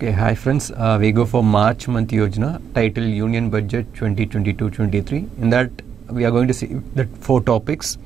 Okay, hi friends. Uh, we go for March month Yojana title Union Budget 2022-23. In that, we are going to see the four topics.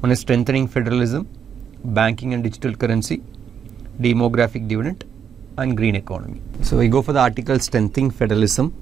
One is strengthening federalism, banking and digital currency, demographic dividend, and green economy. So we go for the article strengthening federalism.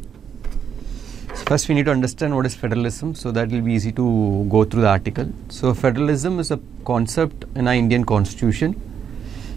So first, we need to understand what is federalism, so that will be easy to go through the article. So federalism is a concept in our Indian Constitution.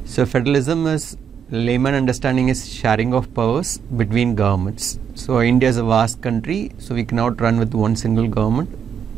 So federalism is layman understanding is sharing of powers between governments. So India is a vast country, so we cannot run with one single government.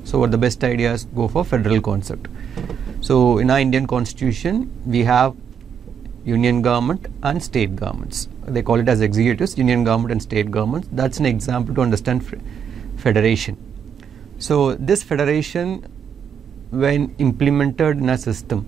So what the best idea is go for federal concept. So in our Indian constitution, we have union government and state governments. They call it as executives, union government and state governments. That's an example to understand federation. So this federation, when implemented in a system,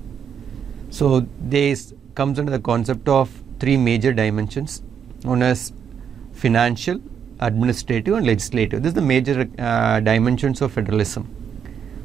so this comes under the concept of three major dimensions known as financial, administrative and legislative. This is the major uh, dimensions of federalism.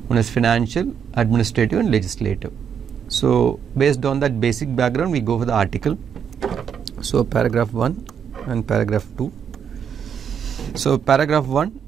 known as financial, administrative and legislative. So based on that basic background we go for the article. So paragraph 1 and paragraph 2. So paragraph 1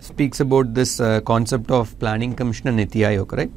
speaks about this uh, concept of planning commission and Niti Aayog, right?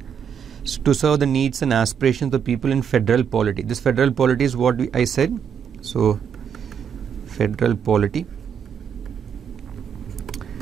So to serve the needs and aspirations of people in federal polity. This federal polity is what we, I said. So federal polity.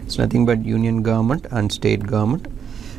It's nothing but union government and state government.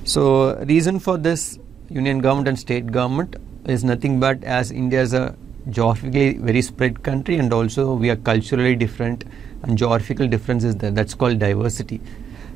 So reason for this union government and state government is nothing but as India is a geographically very spread country and also we are culturally different and geographical difference is there. That's called diversity.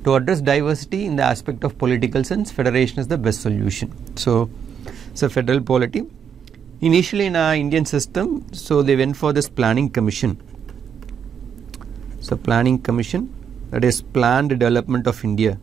To address diversity in the aspect of political sense, federation is the best solution. So, so federal polity. Initially in our Indian system, so they went for this planning commission. So planning commission, that is planned development of India.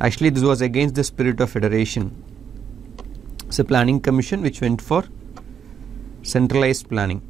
Actually, this was against the spirit of federation. So planning commission which went for centralized planning.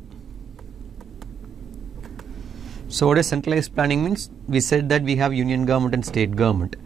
So what is centralized planning means? We said that we have union government and state government.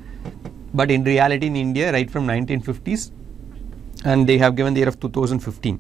But in reality in India right from 1950s and they have given the year of 2015.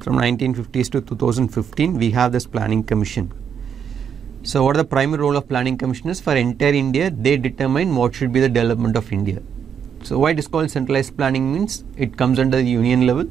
From 1950s to 2015 we have this planning commission. So what are the primary role of planning commissioners for entire India? They determine what should be the development of India. So why it is called centralized planning means it comes under the union level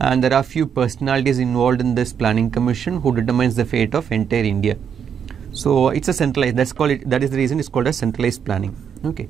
and there are few personalities involved in this planning commission who determines the fate of entire India. So it's a centralized that's called it that is the reason it's called a centralized planning. Okay.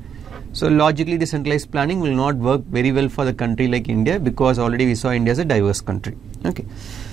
So logically the centralized planning will not work very well for the country like India because already we saw India as a diverse country. Okay.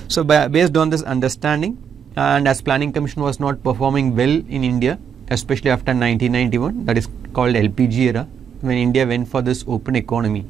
So by, based on this understanding and as planning commission was not performing well in India especially after 1991 that is called LPG era when India went for this open economy.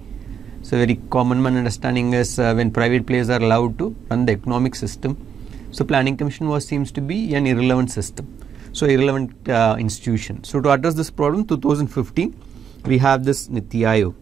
So very common understanding is uh, when private players are allowed to run the economic system. So planning commission was seems to be an irrelevant system. So irrelevant uh, institution. So to address this problem 2015 we have this Niti Aayog.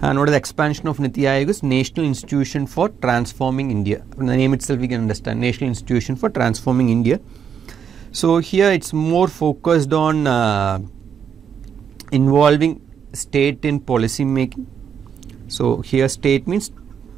And what is the expansion of Niti Aayog is National Institution for Transforming India. From the name itself we can understand National Institution for Transforming India. So here it's more focused on uh, involving state in policy making. So here state means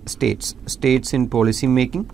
states, states in policy making.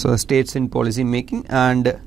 So states in policy making and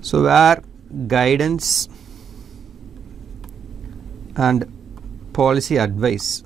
so where guidance and policy advice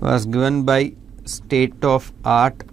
was given by state of art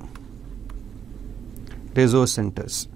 resource centers.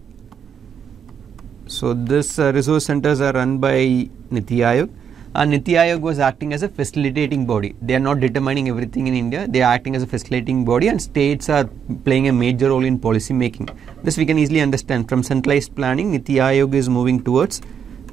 So this uh, resource centers are run by Niti Aayog and Niti Aayog was acting as a facilitating body. They are not determining everything in India, they are acting as a facilitating body and states are playing a major role in policy making. This we can easily understand from centralized planning Niti Aayog is moving towards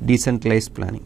decentralized planning.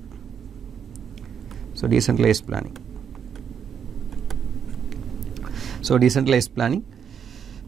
So decentralized planning. So decentralized planning.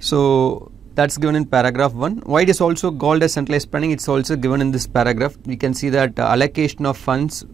So that's given in paragraph 1. Why it is also called as centralized planning? It's also given in this paragraph. We can see that uh, allocation of funds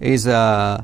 is uh,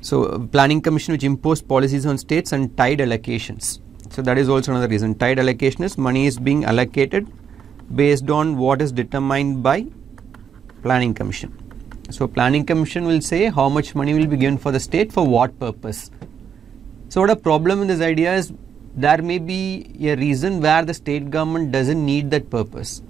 so planning commission which impose policies on states and tied allocations. So that is also another reason. Tied allocation is money is being allocated based on what is determined by planning commission. So planning commission will say how much money will be given for the state for what purpose. So what a problem in this idea is there may be a reason where the state government doesn't need that purpose.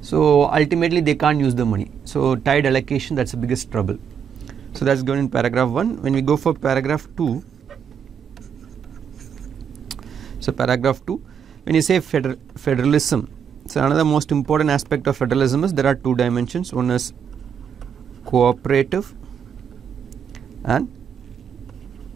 So ultimately they can't use the money. So tied allocation that's the biggest trouble. So that's given in paragraph 1. When we go for paragraph 2, so paragraph 2, when you say feder federalism, so another most important aspect of federalism is there are two dimensions. One is cooperative and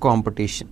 competition.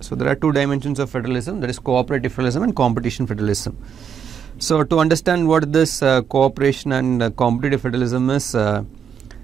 So there are two dimensions of federalism that is cooperative federalism and competition federalism. So to understand what this uh, cooperation and uh, competitive federalism is, uh,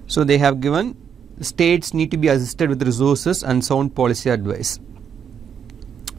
so they have given states need to be assisted with resources and sound policy advice.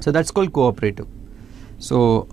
So that's called cooperative. So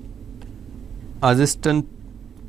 assistance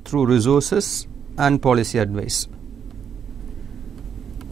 through resources and policy advice.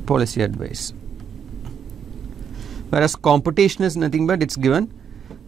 Policy advice. Whereas competition is nothing but it's given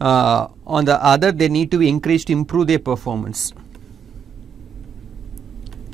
uh, on the other they need to be encouraged to improve their performance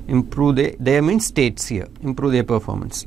improve their, they mean states here improve their performance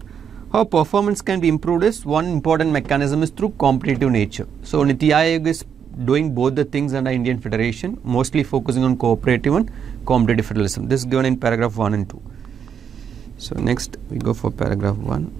how performance can be improved is one important mechanism is through competitive nature. So Niti Aayog is doing both the things under Indian Federation mostly focusing on cooperative and competitive federalism. This is given in paragraph 1 and 2 so next we go for paragraph 1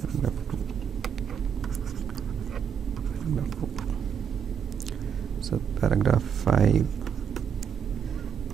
paragraph 2 paragraph 4 so paragraph 5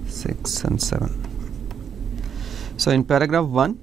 6 and 7 so in paragraph 1,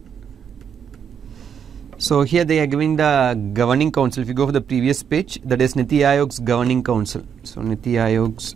so here they are giving the governing council. If you go for the previous page, that is Niti Aayog's governing council. So Niti Aayog's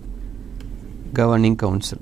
governing council.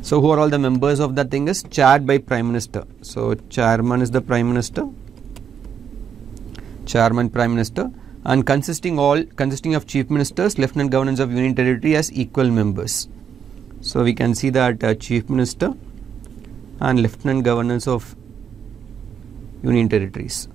So who are all the members of that thing is chaired by Prime Minister. So chairman is the Prime Minister, chairman Prime Minister and consisting all consisting of chief ministers, lieutenant governors of union territory as equal members. So we can see that uh, Chief Minister and Lieutenant Governors of Union Territories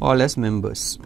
all as members.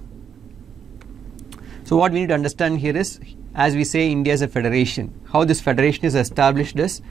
So what we need to understand here is as we say India is a federation, how this federation is established is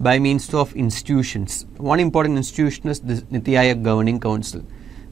by means of institutions. One important institution is the Niti Aayog Governing Council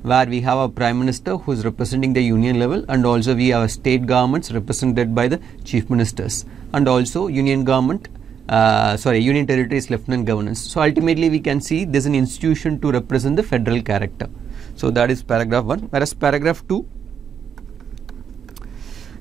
where we have a prime minister who is representing the union level and also we have state governments represented by the chief ministers and also union government uh, sorry union territories lieutenant governors so ultimately we can see there's an institution to represent the federal character. So that is paragraph 1 whereas paragraph 2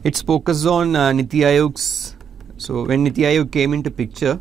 it's focused on uh, Niti Aayog's so when Niti Aayog came into picture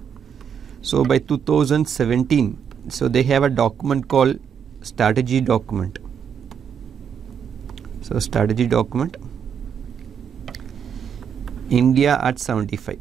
so by 2017 so they have a document called strategy document. So strategy document India at 75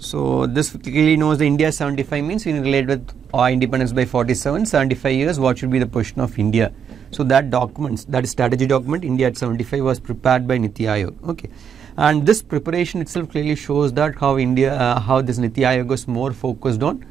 so this clearly knows the India 75 means we relate with our independence by 47, 75 years, what should be the position of India. So that documents, that strategy document, India at 75 was prepared by Niti Aayog. Okay. And this preparation itself clearly shows that how India, uh, how this Niti Aayog was more focused on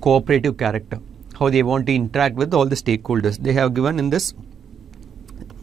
cooperative character, how they want to interact with all the stakeholders. They have given in this,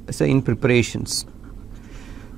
so in preparations.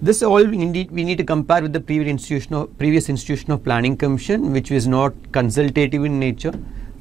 This all we need, we need to compare with the previous institution of, previous institution of planning commission which was not consultative in nature.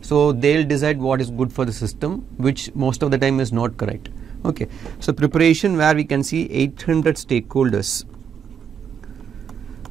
So they'll decide what is good for the system which most of the time is not correct. Okay. So preparation where we can see 800 stakeholders.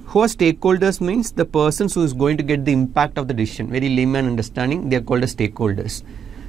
Who are stakeholders means the persons who is going to get the impact of the decision. Very layman understanding they are called as stakeholders.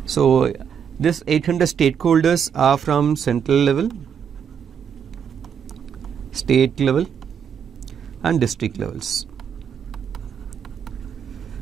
So this 800 stakeholders are from central level state level and district levels.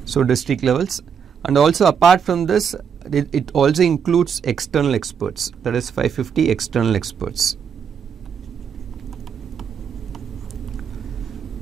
So district levels and also apart from this it, it, also includes external experts that is 550 external experts.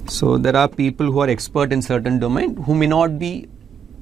So there are people who are expert in certain domain who may not be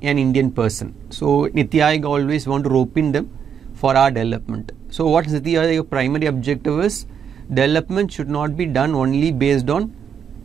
an Indian person. So Niti Aayog always want to rope in them for our development. So what Niti Aayog primary objective is development should not be done only based on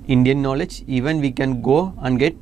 Indian knowledge. Even we can go and get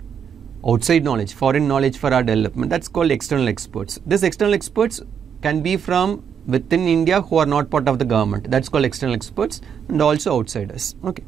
outside knowledge foreign knowledge for our development. That's called external experts. This external experts can be from within India who are not part of the government. That's called external experts and also outsiders. Okay.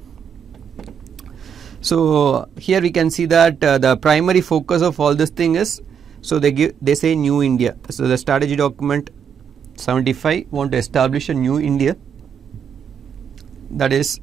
So here we can see that uh, the primary focus of all this thing is So they give they say new India. So the strategy document 75 want to establish a new India. That is,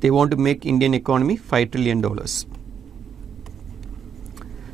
they want to make Indian economy five trillion dollars.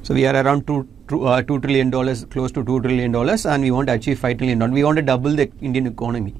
So we are around two, two, uh, two trillion dollars, close to two trillion dollars, and we want to achieve five trillion dollars. We want to double the Indian economy.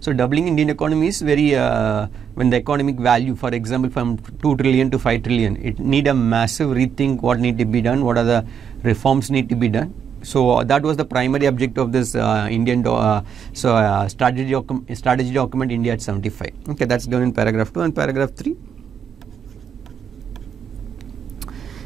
So doubling Indian economy is very uh, when the economic value, for example, from two trillion to five trillion, it need a massive rethink. What need to be done? What are the reforms need to be done? So uh, that was the primary objective of this uh, Indian uh, so uh, strategy docu strategy document India at 75. Okay, that's done in paragraph two and paragraph three.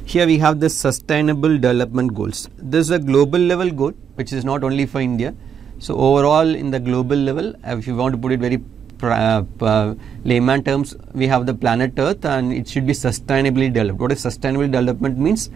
Here we have the sustainable development goals. This is a global level goal, which is not only for India. So overall, in the global level, if you want to put it very uh, layman terms, we have the planet Earth, and it should be sustainably developed. What is sustainable development means?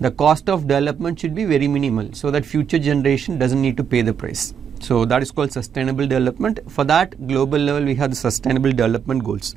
The cost of development should be very minimal, so that future generation doesn't need to pay the price. So that is called sustainable development. For that global level, we have the sustainable development goals.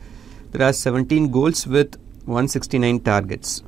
There are 17 goals with 169 targets.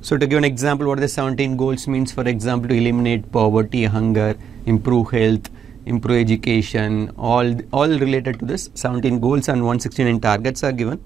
So to give an example, what the 17 goals means, for example, to eliminate poverty, hunger, improve health, improve education, all, all related to this 17 goals and 169 targets are given.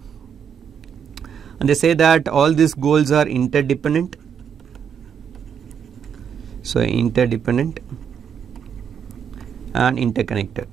And they say that all these goals are interdependent. So interdependent and interconnected.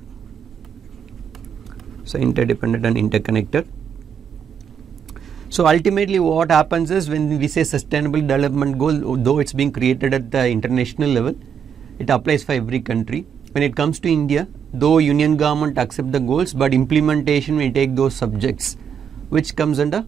So interdependent and interconnected. So ultimately what happens is when we say sustainable development goal, though it's being created at the international level, it applies for every country. When it comes to India, though union government accept the goals, but implementation will take those subjects, which comes under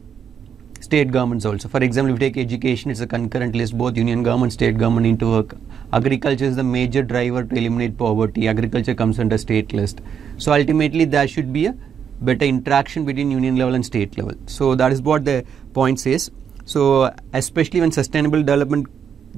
state governments also. For example, if you take education, it's a concurrent list, both union government, state government into work. Agriculture is the major driver to eliminate poverty. Agriculture comes under state list. So ultimately, there should be a better interaction between union level and state level. So that is what the point says. So especially when sustainable development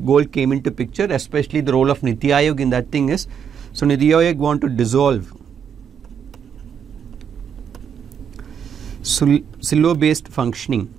goal came into picture, especially the role of Niti Aayog in that thing is, so Niti Aayog want to dissolve silo based functioning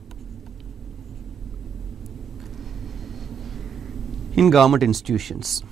in government institutions.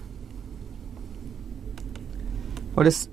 What is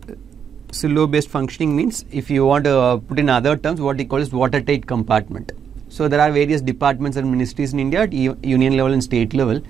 silo based functioning means if you want to put in other terms what we call is watertight compartment. So there are various departments and ministries in India at union level and state level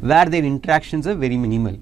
where their interactions are very minimal.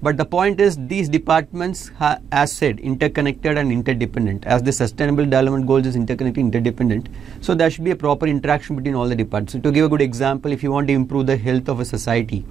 But the point is these departments as said interconnected and interdependent as the sustainable development goals is interconnected interdependent. So there should be a proper interaction between all the departments. So to give a good example if you want to improve the health of a society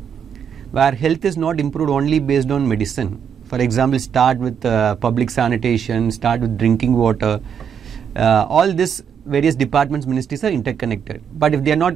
where health is not improved only based on medicine for example, start with uh, public sanitation, start with drinking water. Uh, all these various departments, ministries are interconnected. But if they are not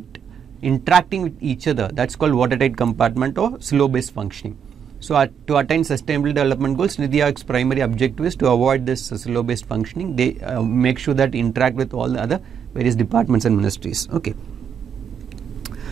interacting with each other, that's called watertight compartment or silo based functioning. So uh, to attain sustainable development goals, Aayog's primary objective is to avoid this silo based functioning. They uh, make sure that interact with all the other various departments and ministries. Okay.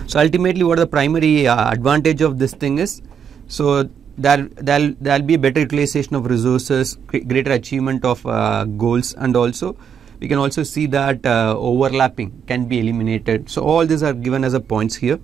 So ultimately, what the primary uh, advantage of this thing is? So there there'll there'll be a better utilization of resources greater achievement of uh, goals and also we can also see that uh, overlapping can be eliminated. So all these are given as a points here.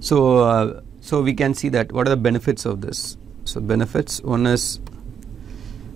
So uh, so we can see that what are the benefits of this. So benefits one is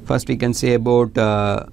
first we can say about uh,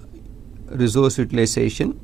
resource utilization.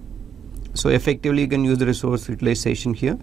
So effectively you can use the resource utilization here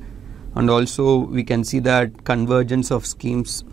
and also we can see that convergence of schemes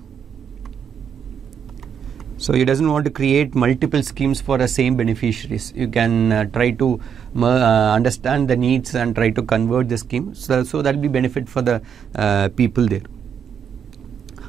so he doesn't want to create multiple schemes for the same beneficiaries. You can uh, try to uh, understand the needs and try to convert the scheme. So, so that will be benefit for the uh, people there.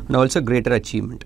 And also greater achievement,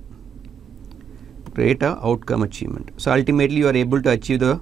greater outcome achievement. So ultimately you are able to achieve the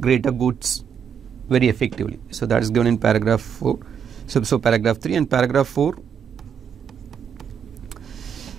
greater goods very effectively. So that is given in paragraph 4. So, so paragraph 3 and paragraph 4.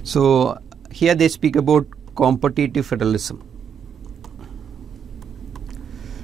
So here they speak about competitive federalism.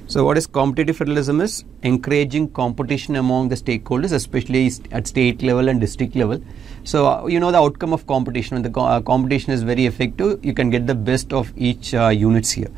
So what is competitive federalism is encouraging competition among the stakeholders especially at state level and district level. So you know the outcome of competition when the co uh, competition is very effective you can get the best of each uh, units here.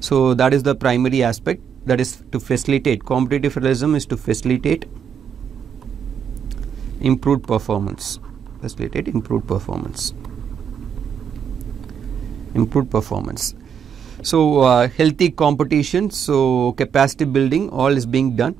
So that is the primary aspect that is to facilitate competitive federalism is to facilitate improved performance. Facilitate improved performance. Improved performance. So uh, healthy competition so capacity building all is being done.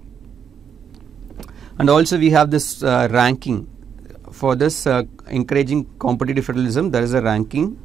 And also we have this uh, ranking. For this uh, encouraging competitive federalism there is a ranking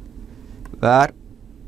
where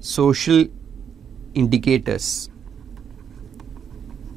social indicators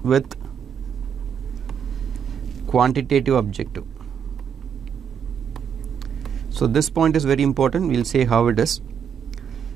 with quantitative objective so this point is very important. We will say how it is.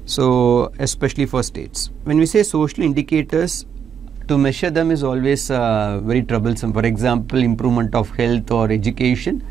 So especially for states. When we say social indicators to measure them is always uh, very troublesome. For example improvement of health or education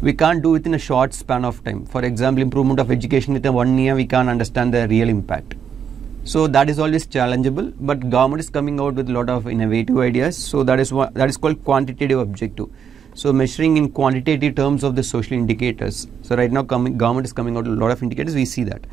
we can't do within a short span of time. For example improvement of education within one year we can't understand the real impact. So that is always challengeable but government is coming out with a lot of innovative ideas. So that is that is called quantitative objective so measuring in quantitative terms of the social indicators. So right now coming, government is coming out a lot of indicators. We see that.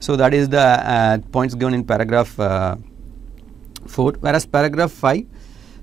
So that is the uh, points given in paragraph uh, 4 whereas paragraph 5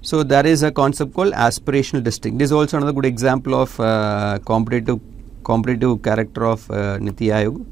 so there is a concept called aspirational district this is also another good example of uh, competitive competitive character of uh, Niti Aayog.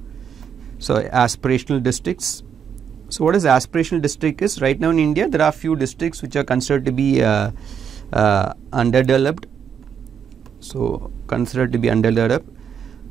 So aspirational districts. So what is aspirational district is right now in India there are few districts which are considered to be uh, uh, underdeveloped so considered to be underdeveloped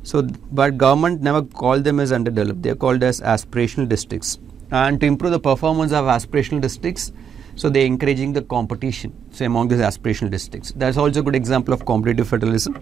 so, but government never called them as underdeveloped. They are called as aspirational districts. And to improve the performance of aspirational districts, so they are encouraging the competition. So among these aspirational districts, that's also a good example of competitive federalism.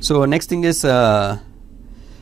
So next thing is, uh,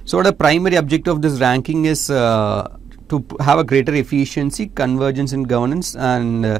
so the primary objective of this ranking is uh, to have a greater efficiency, convergence in governance, and uh,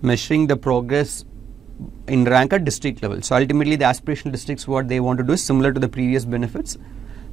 measuring the progress in rank at district level. So ultimately the aspirational districts what they want to do is similar to the previous benefits.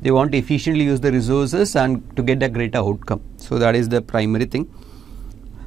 They want to efficiently use the resources and to get a greater outcome. So that is the primary thing.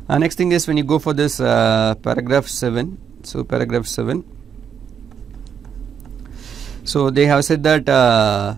Uh, next thing is when you go for this uh, paragraph 7. So paragraph 7. So they have said that uh,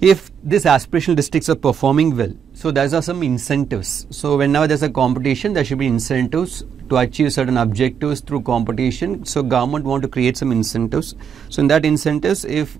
if these aspirational districts are performing well, so there are some incentives. So whenever there's a competition, there should be incentives to achieve certain objectives through competition. So government want to create some incentives. So in that incentives, if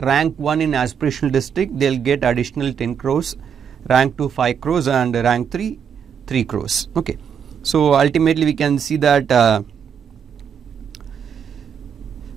rank 1 in aspirational district, they'll get additional 10 crores, rank 2 5 crores and rank 3 3 crores. Okay. So ultimately we can see that uh,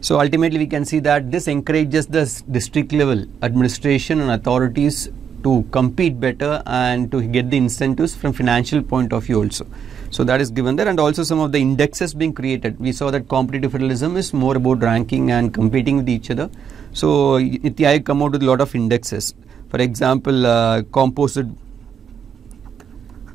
so ultimately we can see that this encourages the district level administration and authorities to compete better and to get the incentives from financial point of view also. So that is given there and also some of the indexes being created. We saw that competitive federalism is more about ranking and competing with each other. So Niti come out with a lot of indexes. For example, uh, composite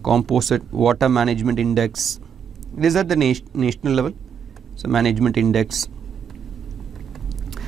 composite water management index. These are the nation, national level. So management index.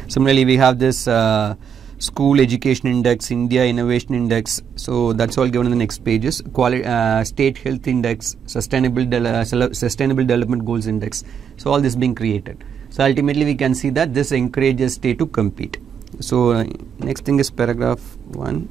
Similarly, we have this uh, school education index, India innovation index. So that's all given in the next pages. Quali uh, state health index, sustainable de uh, sustainable development goals index. So all this being created. So ultimately we can see that this encourages state to compete. So uh, next thing is paragraph one,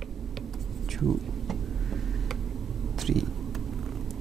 two, three,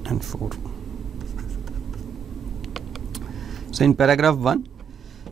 and four. So in paragraph one,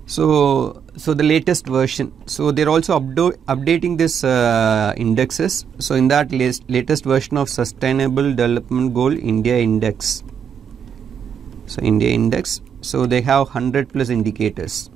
so so the latest version. So they're also updating this uh, indexes. So in that latest version of sustainable development goal india index. So india index. So they have 100 plus indicators.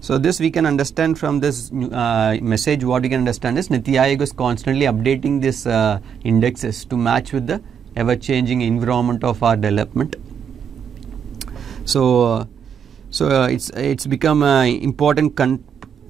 So this we can understand from this uh, message. What we can understand is Niti Aayog is constantly updating these uh, indexes to match with the ever changing environment of our development. So so uh, it's it's become an important.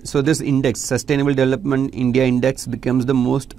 so this index, Sustainable Development India Index, becomes the most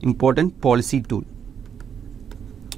important policy tool.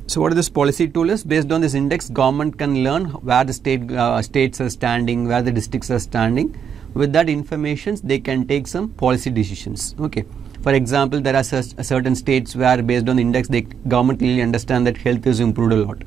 So what this policy tool is? Based on this index, government can learn where the state uh, states are standing, where the districts are standing. With that information, they can take some policy decisions. Okay. For example, there are certain states where based on the index, the government clearly understand that health is improved a lot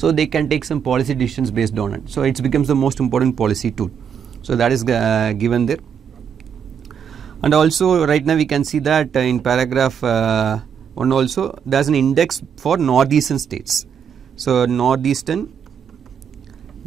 so they can take some policy decisions based on it. So it becomes the most important policy tool. So that is uh, given there. And also right now we can see that uh, in paragraph uh, 1 also there is an index for northeastern states. So northeastern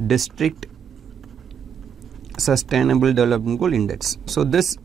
district sustainable development goal index. So this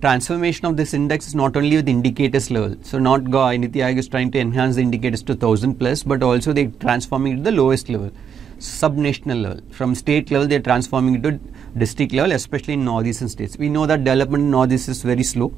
transformation of this index is not only with indicators level. So not go, Niti is trying to enhance the indicators to 1000 plus, but also they transforming it to the lowest level, subnational level. From state level, they're transforming it to district level, especially in northeastern states. We know that development in northeast is very slow.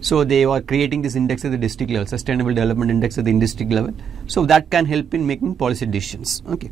So they are creating this index at the district level, sustainable development index at the district level. So that can help in making policy decisions. Okay.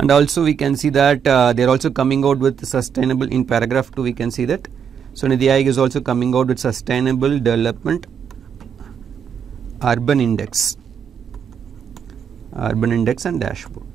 And also we can see that uh, they are also coming out with sustainable in paragraph 2 we can see that so Niti Aayog is also coming out with sustainable development urban index, urban index and dashboard.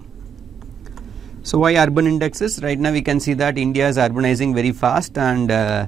So why urban indexes? Right now we can see that India is urbanizing very fast and uh,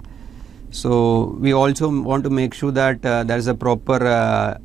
so we also want to make sure that uh, there is a proper uh,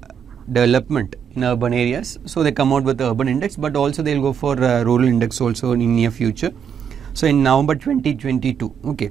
development in urban areas. So they come out with the urban index but also they will go for uh, rural index also in near future. So in November 2022, okay.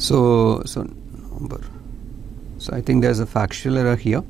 So, so number. So I think there is a factual error here.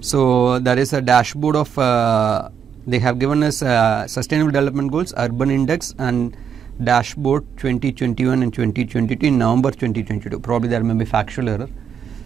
So there is a dashboard of uh, they have given us uh, sustainable development goals, urban index, and dashboard 2021 and 2022 in November 2022. Probably there may be factual error.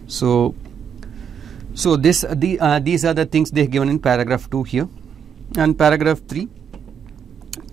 So, so this the uh, these are the things they have given in paragraph two here, and paragraph three.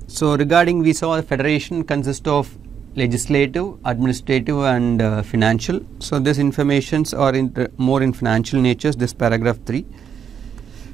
So regarding we saw a federation consists of legislative, administrative and uh, financial. So this informations are in more in financial natures this paragraph 3.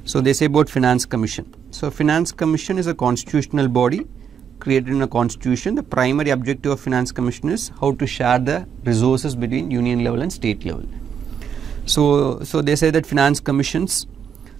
So they say about finance commission. So finance commission is a constitutional body created in a constitution. The primary objective of finance commission is how to share the resources between union level and state level. So so they say that finance commissions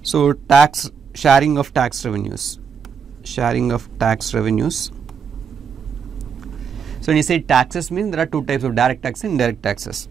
so tax sharing of tax revenues sharing of tax revenues so when you say taxes means there are two types of direct tax and indirect taxes.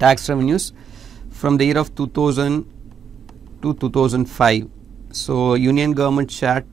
Tax revenues from the year of 2000 to 2005. So union government shared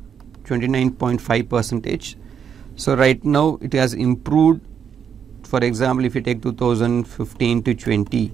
29.5 percentage. So right now it has improved. For example, if you take 2015 to 20,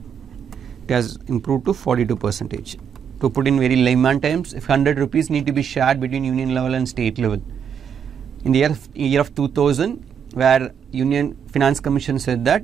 it has improved to 42 percentage. To put in very layman terms, if 100 rupees need to be shared between union level and state level. In the year year of 2000, where Union Finance Commission said that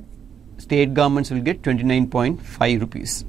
state governments will get 29.5 rupees.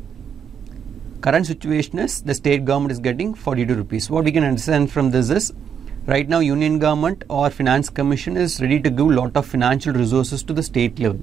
Current situation is the state government is getting 42 rupees. What we can understand from this is right now Union government or Finance Commission is ready to give lot of financial resources to the state level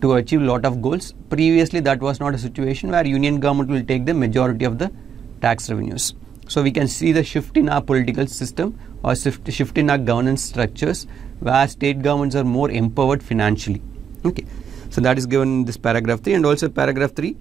to achieve lot of goals. Previously that was not a situation where Union government will take the majority of the tax revenues. So we can see the shift in our political system or shift, shift in our governance structures where state governments are more empowered financially. Okay, so that is given in this paragraph 3 and also paragraph 3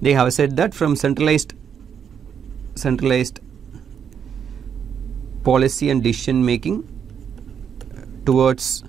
they have said that from centralized centralized policy and decision making towards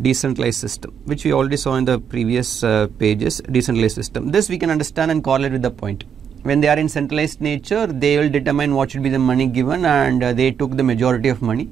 decentralized system which we already saw in the previous uh, pages decentralized system. This we can understand and correlate with the point when they are in centralized nature they will determine what should be the money given and uh, they took the majority of money.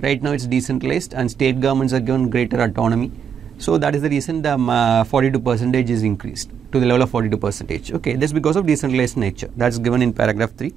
Right now it's decentralized and state governments are given greater autonomy. So that is the reason the um, uh, 42 percentage is increased to the level of 42 percentage. Okay this because of decentralized nature. That's given in paragraph 3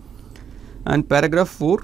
and paragraph 4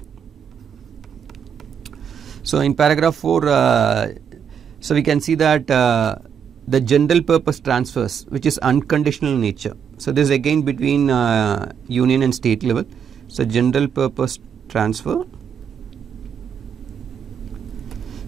so in paragraph 4 uh, so we can see that uh, the general purpose transfers which is unconditional nature so this is again between uh, union and state level. So general purpose transfer.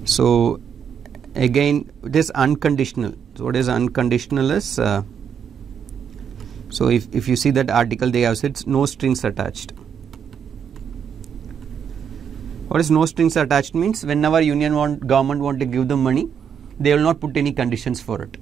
So again this unconditional. So what is unconditional is uh, so if, if you see that article they have said no strings attached. What is no strings attached means whenever union want government want to give them money they will not put any conditions for it.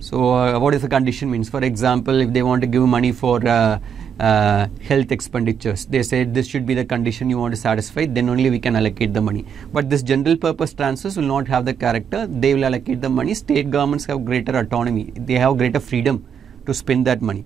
So uh, what is the condition means? For example, if they want to give money for uh, uh, health expenditures, they say this should be the condition you want to satisfy, then only we can allocate the money. But this general purpose transfers will not have the character, they will allocate the money. State governments have greater autonomy, they have greater freedom to spend that money.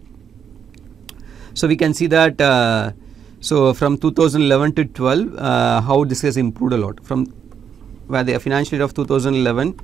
So we can see that uh, so from 2011 to 12, uh, how this has improved a lot. From where the financial year of 2011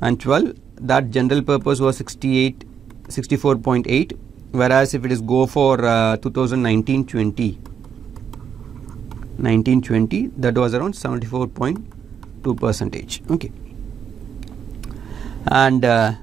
and 12, that general purpose was 68 64.8 whereas if it is go for uh, 2019 20 19 20 that was around 74.2 percentage. Okay. And uh,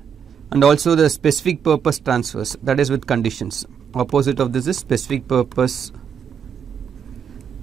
and also the specific purpose transfers that is with conditions. Opposite of this is specific purpose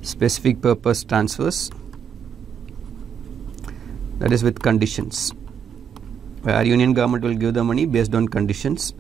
specific purpose transfers that is with conditions where union government will give the money based on conditions.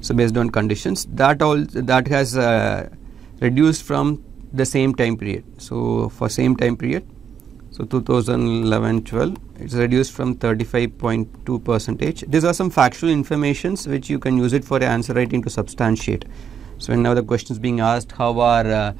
So based on conditions that all that has uh, reduced from the same time period. So for same time period so 2011-12 it's reduced from 35.2 percentage. These are some factual informations which you can use it for answer writing to substantiate. So now the questions being asked how our uh,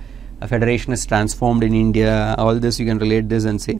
federation is transformed in India all this you can relate this and say.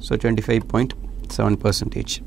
So 25.7 percentage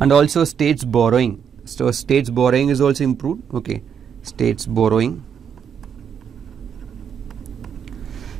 and also states borrowing. So states borrowing is also improved. Okay. States borrowing.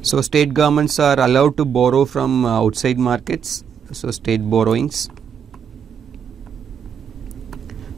So state governments are allowed to borrow from uh, outside markets. So state borrowings.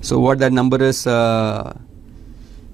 So what that number is uh,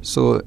so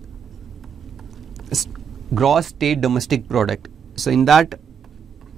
gross state domestic product. So in that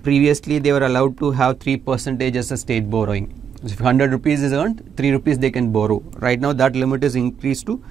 previously they were allowed to have 3 percentage as a state borrowing if 100 rupees is earned 3 rupees they can borrow. Right now that limit is increased to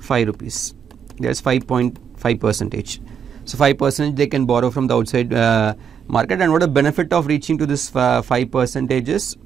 5 rupees. There's 5.5 percentage. So 5 percent they can borrow from the outside uh, market. And what a benefit of reaching to this uh, 5 percentages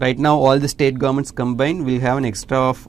right now all the state governments combined will have an extra of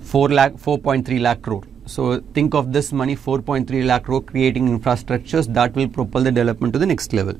4 lakh 4.3 lakh crore. So think of this money 4.3 lakh crore creating infrastructures that will propel the development to the next level.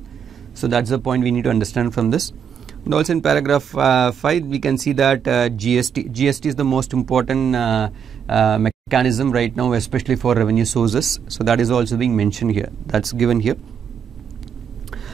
So that's the point we need to understand from this and also in paragraph uh, 5 we can see that uh, GST GST is the most important uh, uh, mechanism right now especially for revenue sources. So that is also being mentioned here. That's given here.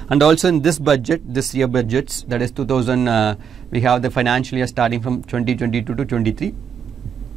And also in this budget this year budgets that is 2000 uh, we have the financial year starting from 2022 to 23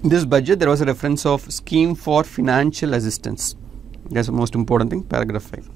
in this budget there was a reference of scheme for financial assistance. That's the most important thing paragraph 5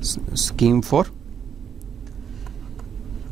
S scheme for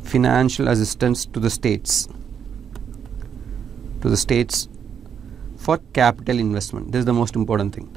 financial assistance to the states to the states for capital investment. This is the most important thing.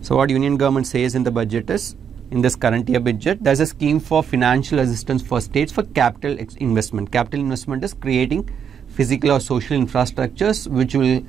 So what union government says in the budget is in this current year budget there is a scheme for financial assistance for states for capital investment. Capital investment is creating physical or social infrastructures which will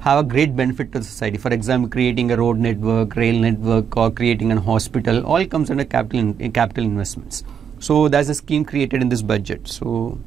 have a great benefit to the society. For example creating a road network rail network or creating a hospital all comes under capital in, capital investments so that's a scheme created in this budget. So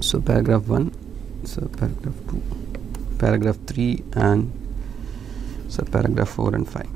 so paragraph 1 so paragraph 2 paragraph 3 and so paragraph 4 and 5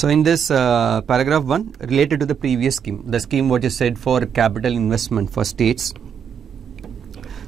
so in this uh, paragraph 1 related to the previous scheme the scheme what is said for capital investment for states.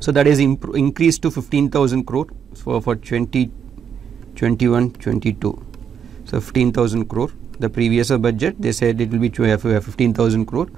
So that is increased to 15000 crore for for 2021 22 so 15000 crore the previous budget they said it will be 15000 crore.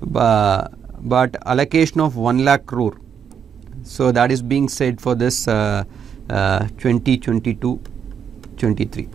But allocation of 1 lakh crore. So that is being said for this uh, uh, 2022 23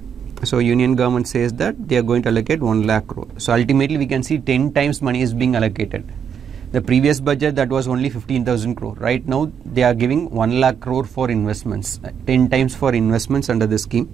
so union government says that they are going to allocate 1 lakh crore. So ultimately we can see 10 times money is being allocated. The previous budget that was only 15000 crore. Right now they are giving 1 lakh crore for investments 10 times for investments under this scheme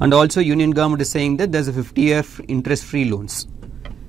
and also union government is saying that there's a 50 year interest free loans.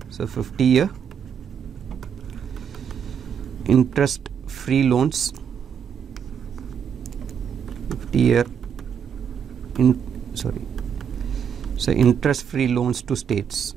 So 50 year interest free loans. 50 year in sorry. So interest free loans to states.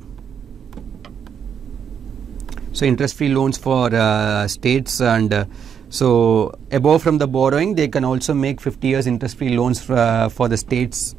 So interest free loans for uh, states and uh, so above from the borrowing they can also make 50 years interest free loans for, uh, for the states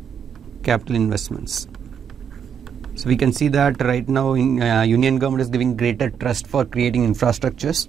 capital investments. So we can see that right now in uh, union government is giving greater trust for creating infrastructures.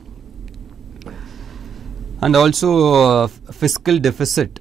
And also uh, fiscal deficit.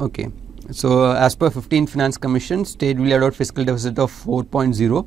Okay. So as per 15 finance commission state will adopt fiscal deficit of 4.0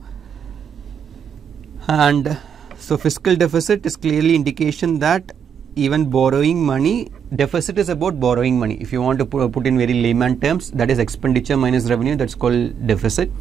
and so fiscal deficit is clearly indication that even borrowing money deficit is about borrowing money if you want to put, in very layman terms that is expenditure minus revenue that's called deficit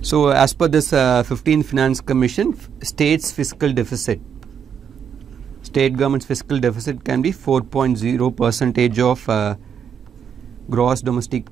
so as per this uh, 15th finance commission states fiscal deficit state government's fiscal deficit can be 4.0 percentage of uh, gross domestic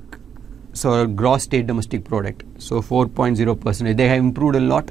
so gross state domestic product. So 4.0 percent. They have improved a lot.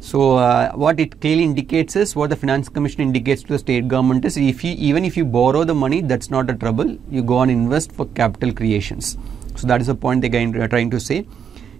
So uh, what it clearly indicates is what the finance commission indicates to the state government is if you even if you borrow the money, that's not a trouble. You go and invest for capital creations. So that is the point they are trying to say.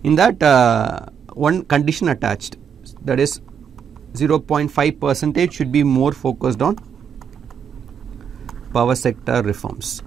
In that uh, one condition attached, that is 0.5 percentage should be more focused on power sector reforms.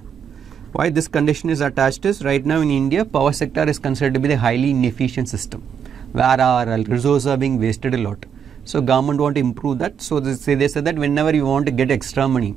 Why this condition is attached is right now in India, power sector is considered to be the highly inefficient system where our resources are being wasted a lot. So government want to improve that. So they say, they say that whenever you want to get extra money,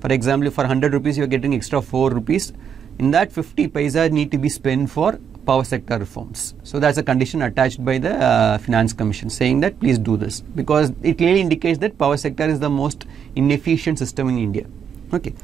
for example, for 100 rupees you are getting extra 4 rupees. In that 50 paisa need to be spent for power sector reforms. So that's a condition attached by the uh, finance commission saying that please do this because it clearly indicates that power sector is the most inefficient system in India. Okay.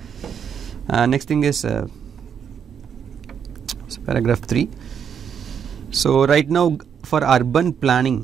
Uh, next thing is uh, paragraph 3. So right now for urban planning,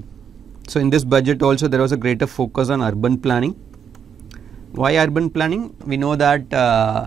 so in this budget also there was a greater focus on urban planning. Why urban planning? We know that uh,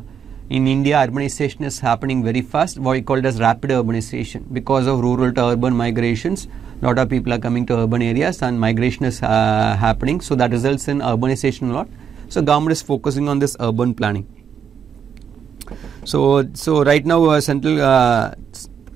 in India urbanization is happening very fast, what we call it as rapid urbanization because of rural to urban migrations. Lot of people are coming to urban areas and migration is uh, happening, so that results in urbanization a lot. So government is focusing on this urban planning. So so right now uh, central uh,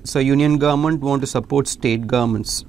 so union government want to support state governments,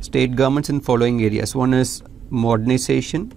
state governments in following areas. One is modernization,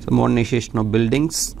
so modernization of buildings.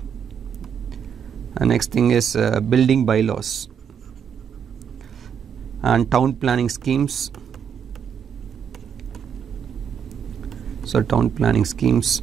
And next thing is uh, building bylaws and town planning schemes. So town planning schemes.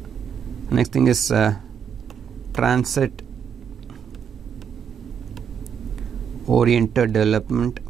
Next thing is uh, transit oriented development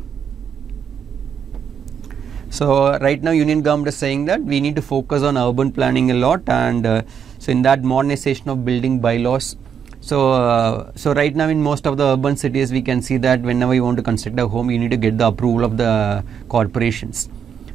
so right now union government is saying that we need to focus on urban planning a lot and uh, so in that modernization of building bylaws so, uh, so right now in most of the urban cities, we can see that whenever you want to construct a home, you need to get the approval of the corporations.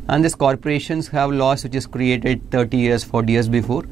And these corporations have laws which is created 30 years, 40 years before,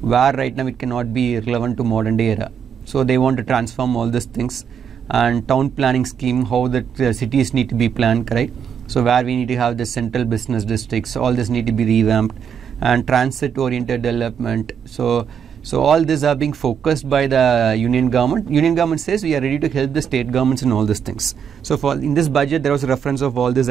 where right now it cannot be relevant to modern day era. So they want to transform all these things and town planning scheme, how the uh, cities need to be planned, correct? So where we need to have the central business districts, all this need to be revamped and transit oriented development. So so all these are being focused by the union government. Union government says we are ready to help the state governments in all these things. So for in this budget there was reference of all these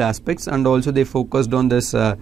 aspects and also they focused on this uh,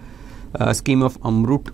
uh, scheme of Amrut.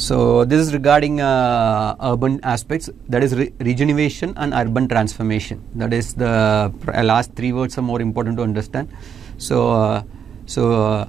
So this is regarding uh, urban aspects that is re regeneration and urban transformation. That is the last three words are more important to understand. So uh, so uh,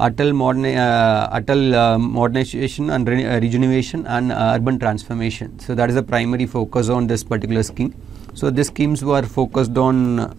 Atal, modern, uh, Atal uh, modernization and re uh, regeneration and uh, urban transformation. So that is the primary focus on this particular scheme. So these schemes were focused on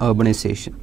urbanization.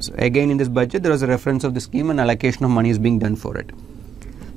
So again in this budget there was a reference of the scheme and allocation of money is being done for it.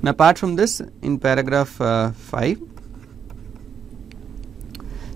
Now apart from this in paragraph uh, 5,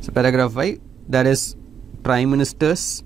so paragraph 5 that is Prime Minister's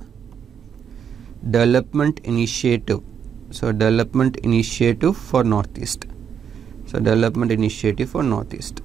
development initiative. So development initiative for northeast. So development initiative for northeast.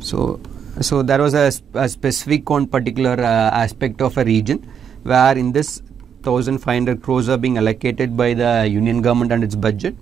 So so there was a, a specific on particular uh, aspect of a region where in this 1500 crores are being allocated by the union government and its budget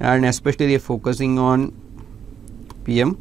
and especially they are focusing on pm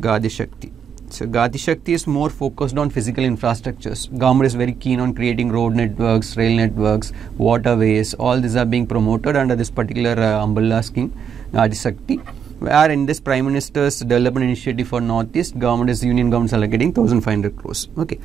gati shakti so Gati Shakti is more focused on physical infrastructures. Government is very keen on creating road networks, rail networks, waterways. All these are being promoted under this particular uh, umbrella scheme, Gati Shakti. Where in this Prime Minister's Development Initiative for Northeast, government is union government is allocating 1,500 crores. Okay,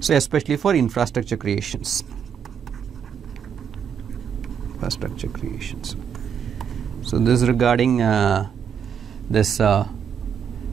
so especially for infrastructure creations. Infrastructure creations. So this regarding uh, this. Uh,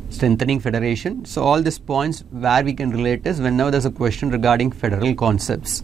strengthening federation. So all these points where we can relate is whenever there's a question regarding federal concepts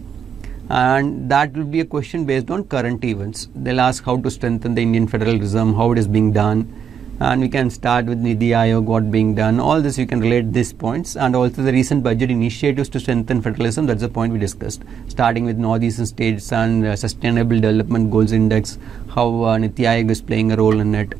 and that will be a question based on current events. They'll ask how to strengthen the Indian federalism, how it is being done and we can start with Niti Aayog, what being done. All this you can relate these points and also the recent budget initiatives to strengthen federalism. That's the point we discussed. Starting with northeastern states and uh, sustainable development goals index, how uh, Niti Aayog is playing a role in it,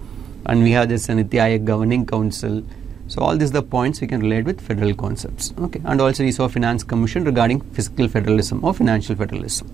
and we have this uh, Niti Aayog governing council So all these the points we can relate with federal concepts. Okay, and also we saw finance commission regarding fiscal federalism or financial federalism.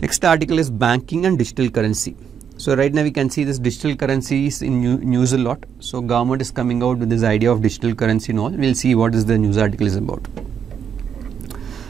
Next article is banking and digital currency. So right now we can see this digital currency is in news a lot. So government is coming out with this idea of digital currency and all. We'll see what is the news article is about.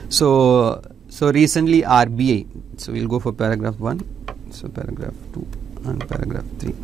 So so recently RBI. So we'll go for paragraph one. So paragraph two and paragraph three.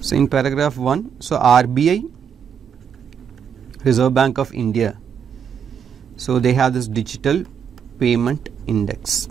So in paragraph one, so RBI, Reserve Bank of India. So they have this digital payment index.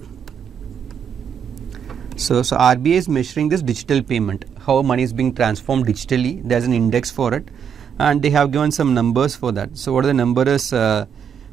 So, so RBI is measuring this digital payment, how money is being transformed digitally. There's an index for it, and they have given some numbers for that. So, what are the numbers? Uh,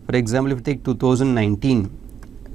for example, if you take 2019,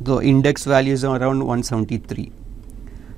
the index value is around 173,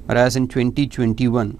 whereas in 2021,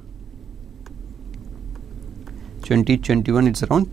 2021 it's around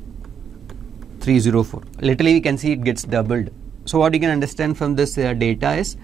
304. Literally, we can see it gets doubled. So, what you can understand from this uh, data is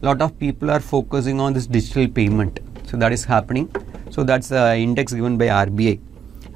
lot of people are focusing on this digital payment so that is happening. So that's the index given by RBI.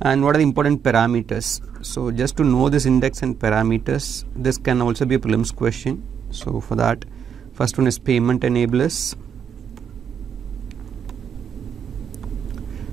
And what are the important parameters? So just to know this index and parameters, this can also be a prelims question. So for that, first one is payment enablers.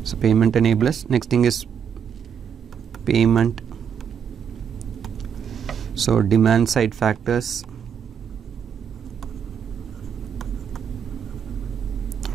So payment enablers. Next thing is payment. So demand side factors.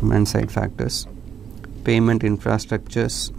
Demand side factors. Payment infrastructures.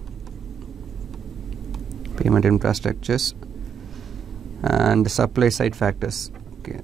Payment infrastructures. And supply side factors. Okay.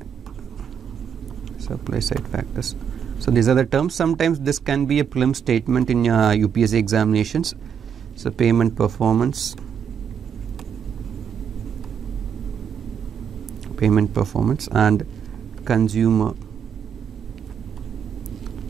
Supply side factors. So these are the terms. Sometimes this can be a prelim statement in uh, your UPSC examinations. So payment performance. Payment performance and consumer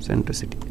centricity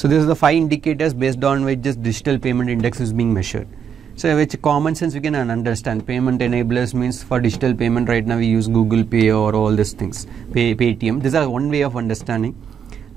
so these are the five indicators based on which this digital payment index is being measured. So which common sense we can understand. Payment enablers means for digital payment right now we use Google Pay or all these things, Pay, Paytm. These are one way of understanding.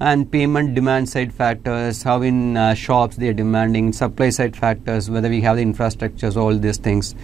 And payment demand side factors, how in uh, shops they are demanding, supply side factors, whether we have the infrastructures, all these things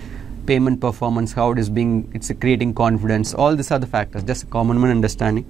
payment performance, how it is being, it's creating confidence. All these are the factors, just a common understanding.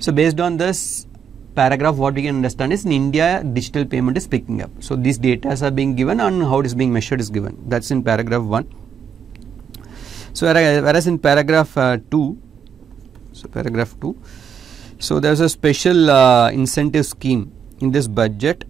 So based on this, paragraph what we can understand is in India digital payment is picking up. So these data are being given and how it is being measured is given. That's in paragraph 1. So whereas in paragraph uh, 2, so paragraph 2, so there's a special uh, incentive scheme in this budget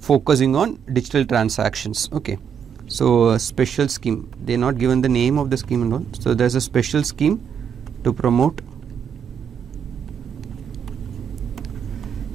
focusing on digital transactions. Okay. So special scheme, they are not given the name of the scheme and all. So there's a special scheme to promote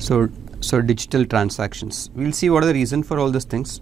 so so digital transactions. We'll see what are the reason for all these things.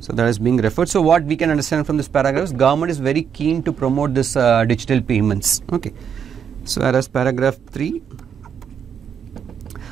So that is being referred. So what we can understand from this paragraph is government is very keen to promote this uh, digital payments. Okay. So whereas paragraph 3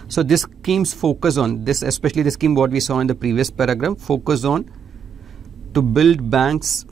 so this schemes focus on this especially the scheme what we saw in the previous paragraph focus on to build banks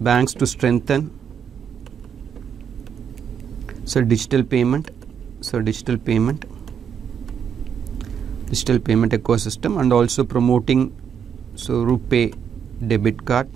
banks to strengthen. So digital payment so digital payment digital payment ecosystem and also promoting so RuPay debit card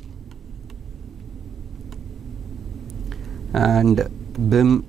and BHIM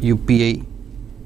UPI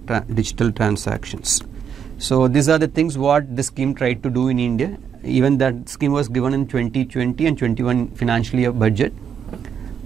tra digital transactions. So these are the things what the scheme tried to do in India. Even that scheme was given in 2020 and 21 financial year budget.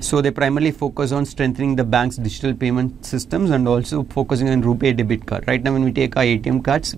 So they primarily focus on strengthening the bank's digital payment systems and also focusing on RuPay debit card. Right now when we take our ATM cards,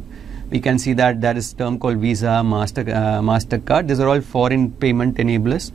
we can see that there is a term called Visa, Master, uh, MasterCard. These are all foreign payment enablers.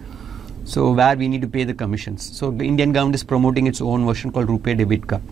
So where we need to pay the commissions. So the Indian government is promoting its own version called RuPay debit card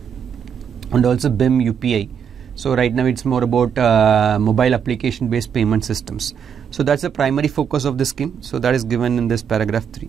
and also BHIM UPI. So right now it's more about uh, mobile application based payment systems. So that's the primary focus of the scheme. So that is given in this paragraph 3.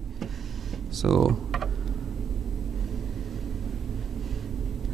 So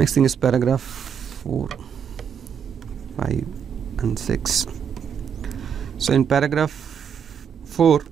next thing is paragraph 4 5 and 6 so in paragraph 4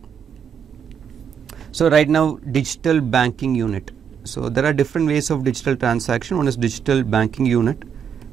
so right now digital banking unit. So there are different ways of digital transaction. One is digital banking unit.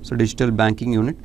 So digital banking unit.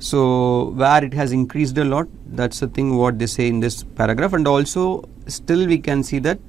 So where it has increased a lot that's the thing what they say in this paragraph. And also still we can see that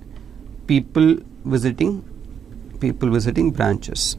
people visiting people visiting branches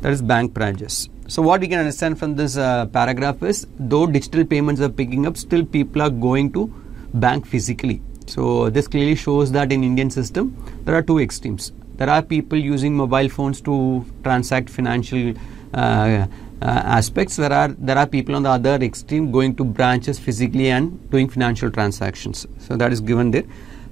that is bank branches. So what we can understand from this uh, paragraph is though digital payments are picking up still people are going to bank physically. So this clearly shows that in indian system there are two extremes. There are people using mobile phones to transact financial uh, uh, aspects. There are there are people on the other extreme going to branches physically and doing financial transactions. So that is given there.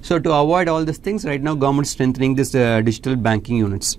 So to avoid all these things right now government strengthening this uh, digital banking units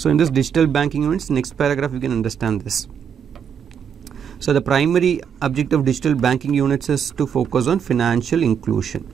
so in this digital banking units next paragraph you can understand this so the primary objective of digital banking units is to focus on financial inclusion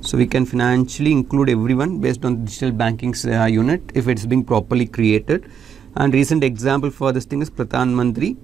so we can financially include everyone based on digital banking uh, unit if it's being properly created and recent example for this thing is Pradhan Mantri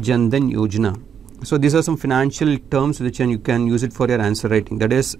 Jan Dhan Yojana. So these are some financial terms which you can use it for your answer writing. That is,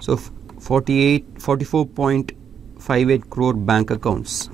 so 48, 44.58 crore bank accounts,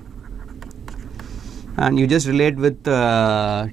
and you just relate with uh,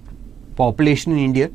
population in India.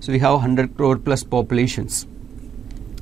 So we have 100 crore plus populations,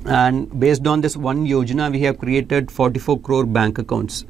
and based on this one yojana, we have created 44 crore bank accounts.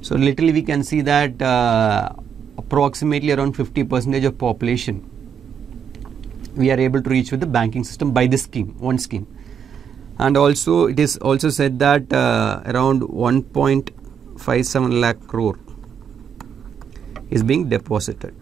So literally we can see that uh, approximately around 50 percentage of population we are able to reach with the banking system by this scheme, one scheme. And also it is also said that uh, around 1.57 lakh crore is being deposited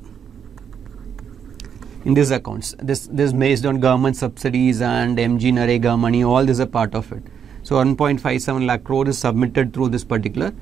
in these accounts. This this is based on government subsidies and MGNREGA money. All this is a part of it. So 1.57 lakh crore is submitted through this particular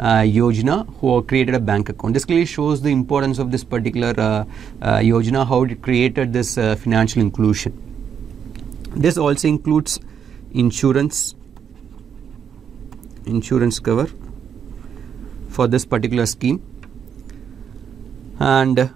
uh, Yojana who created a bank account. This clearly shows the importance of this particular uh, uh, Yojana, how it created this uh, financial inclusion. This also includes insurance, insurance cover for this particular scheme, and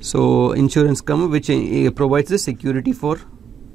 so insurance cover which uh, provides the security for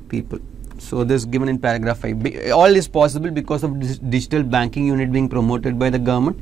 people. So this given in paragraph 5. All is possible because of this digital banking unit being promoted by the government.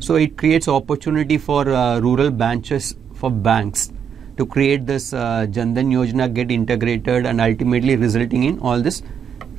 So it creates opportunity for uh, rural branches for banks to create this uh, Jan Dhan Yojana get integrated and ultimately resulting in all this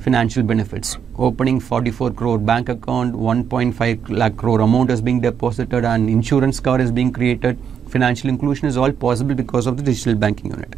financial benefits. Opening 44 crore bank account, 1.5 lakh crore amount is being deposited and insurance cover is being created. Financial inclusion is all possible because of the digital banking unit.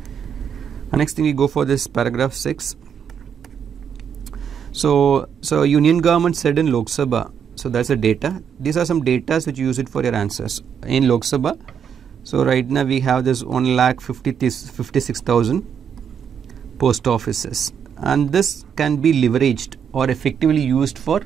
And next thing we go for this paragraph 6 so, so union government said in Lok Sabha, so that's the data. These are some data which you use it for your answers. In Lok Sabha, so right now we have this 1 lakh 56,000 post offices and this can be leveraged or effectively used for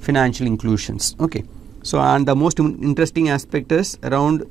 financial inclusions. Okay. So, and the most interesting aspect is around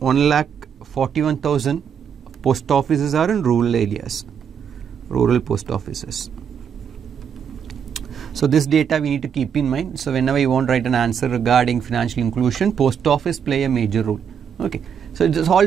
1 lakh 41,000 post offices are in rural areas, rural post offices. So this data we need to keep in mind. So whenever you want to write an answer regarding financial inclusion, post office play a major role. Okay. So it's all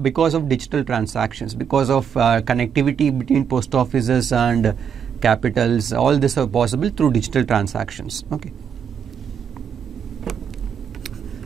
because of digital transactions, because of uh, connectivity between post offices and capitals. All this are possible through digital transactions. Okay.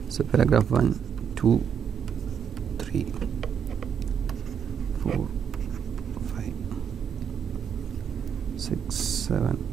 So paragraph one, two, three, four, five, six, seven.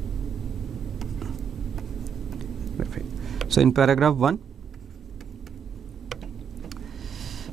Perfect. So in paragraph 1,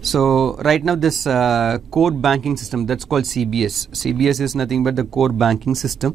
so right now this uh, core banking system that's called CBS. CBS is nothing but the core banking system.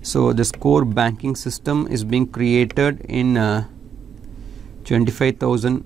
So this core banking system is being created in uh, 25,000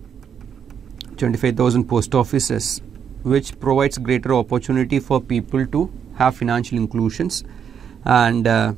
25,000 post offices which provides greater opportunity for people to have financial inclusions and uh,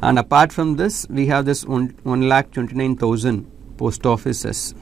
and apart from this we have this 1, 1 lakh 29,000 post offices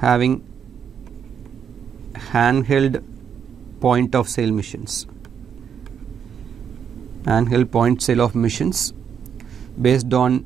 having handheld point of sale machines handheld point sale of machines based on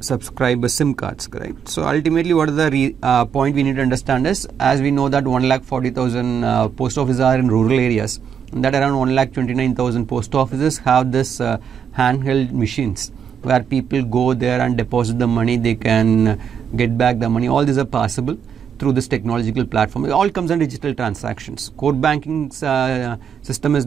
subscriber sim cards correct? So ultimately what is the uh, point we need to understand is as we know that 1 lakh 40,000 uh, post offices are in rural areas that around 1 lakh 29,000 post offices have this uh, handheld machines where people go there and deposit the money. They can get back the money. All these are possible through this technological platform. It all comes on digital transactions. Core banking uh, system is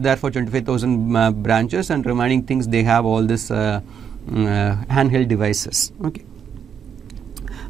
there for 25,000 uh, branches and remaining things they have all this uh, mm, uh, handheld devices. Okay.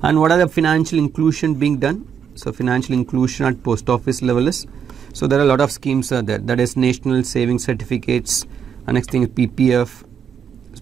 And what are the financial inclusion being done? So financial inclusion at post office level is so there are a lot of schemes there. That is national saving certificates. And next thing is PPF,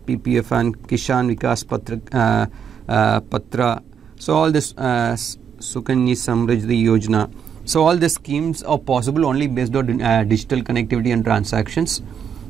PPF and Kisan Vikas Patra. Uh, uh, Patra. So all this uh, Sukanya Samriddhi Yojana. So all these schemes are possible only based on uh, digital connectivity and transactions.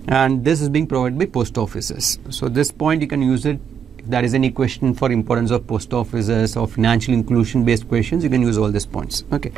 And this is being provided by post offices. So this point you can use it if there is any question for importance of post offices or financial inclusion based questions, you can use all these points. Okay.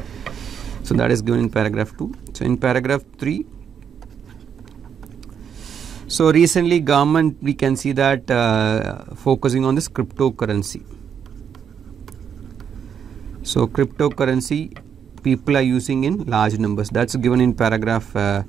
So that is given in paragraph 2. So in paragraph 3, so recently government we can see that uh, focusing on this cryptocurrency. So cryptocurrency people are using in large numbers. That's given in paragraph uh,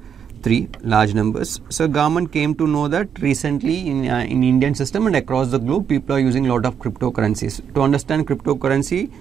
3 large numbers. So government came to know that recently in, uh, in Indian system and across the globe people are using a lot of cryptocurrencies. To understand cryptocurrency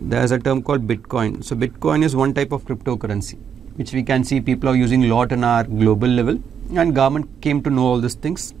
there is a term called Bitcoin. So Bitcoin is one type of cryptocurrency which we can see people are using a lot in our global level and government came to know all these things.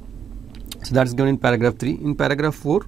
So that's given in paragraph 3. In paragraph 4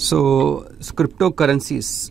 so cryptocurrencies.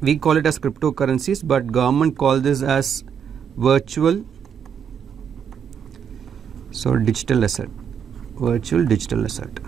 We call it as cryptocurrencies but government call this as virtual. So digital asset. Virtual digital asset.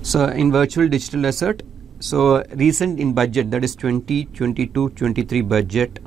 So in virtual digital asset so recent in budget that is 2022 23 budget.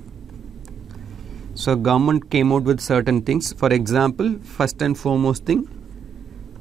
So government came out with certain things. For example first and foremost thing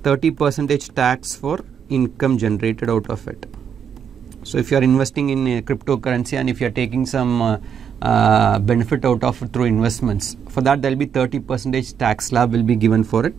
30 percentage tax for income generated out of it so if you are investing in a cryptocurrency and if you are taking some uh, uh, benefit out of it through investments, for that there will be 30 percentage tax slab will be given for it,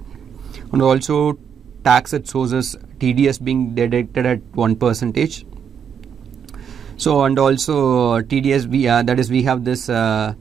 and also tax at sources TDS being deducted at one percentage. So and also TDS we uh, that is we have this. Uh,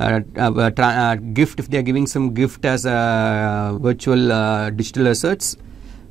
uh, uh, uh, gift if they are giving some gift as virtual digital assets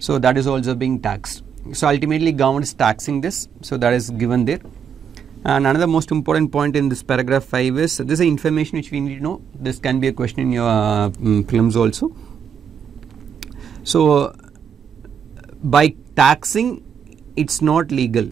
so that is also being taxed. So ultimately government is taxing this. So that is given there. And another most important point in this paragraph 5 is this is information which we need to know. This can be a question in your uh, mm, prelims also. So by taxing it's not legal.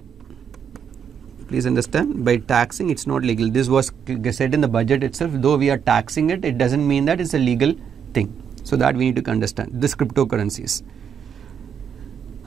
Please understand. By taxing it's not legal. This was said in the budget itself. Though we are taxing it it doesn't mean that it's a legal thing. So that we need to understand. This cryptocurrencies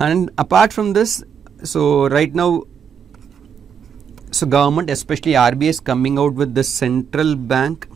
and apart from this so right now so government especially RBI is coming out with the central bank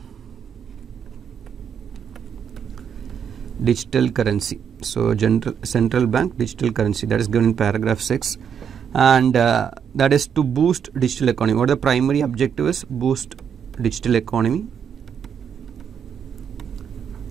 digital currency. So general central bank digital currency that is given in paragraph 6 and uh, that is to boost digital economy. What the primary objective is? Boost digital economy.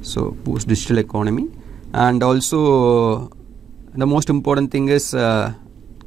So boost digital economy. And also the most important thing is uh,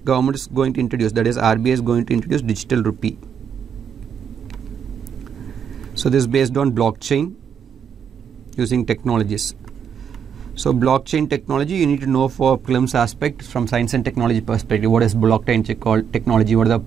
government is going to introduce that is RBI is going to introduce digital rupee. So this is based on blockchain using technologies. So blockchain technology you need to know for prelims aspect from science and technology perspective what is blockchain called technology what are the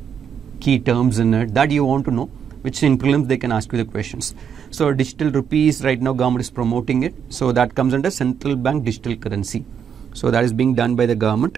key terms in it that you want to know which in prelims they can ask you the questions. So digital rupees right now government is promoting it so that comes under central bank digital currency. So that is being done by the government,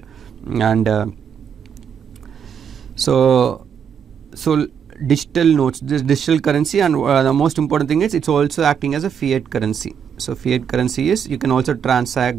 and uh, so so digital notes, this digital currency, and uh, the most important thing is it's also acting as a fiat currency. So fiat currency is you can also transact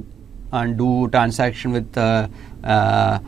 and do transaction with uh, uh,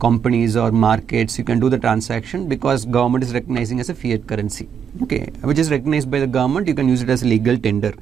companies or markets. You can do the transaction because government is recognizing as a fiat currency. Okay, which is recognized by the government. You can use it as a legal tender,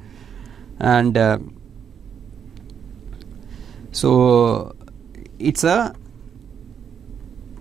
and uh, so it's a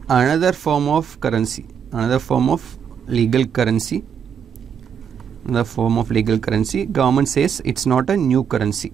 another form of currency another form of legal currency the form of legal currency. Government says it's not a new currency.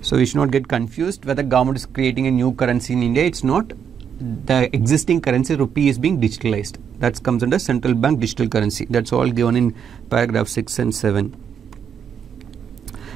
So we should not get confused whether government is creating a new currency in india. It's not. The existing currency rupee is being digitalized. That comes under central bank digital currency. That's all given in paragraph 6 and 7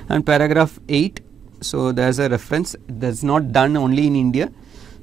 and paragraph 8 so there's a reference that's not done only in India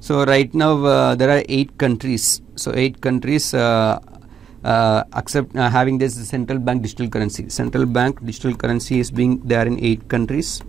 So right now uh, there are eight countries. So eight countries uh, uh, accept uh, having this central bank digital currency. Central bank digital currency is being there in eight countries.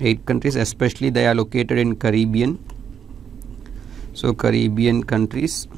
Eight countries, especially they are located in Caribbean. So Caribbean countries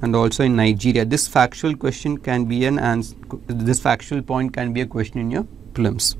and also in Nigeria. This factual question can be an answer. This factual point can be a question in your prelims.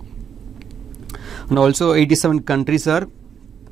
And also 87 countries are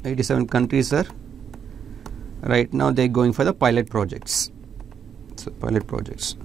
87 countries are right now they're going for the pilot projects. So pilot projects.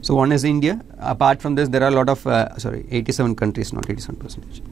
So one is India. Apart from this, there are a lot of uh, sorry, 87 countries, not 87 percentage.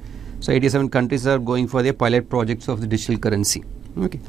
So 87 countries are going for their pilot projects of the digital currency. Okay,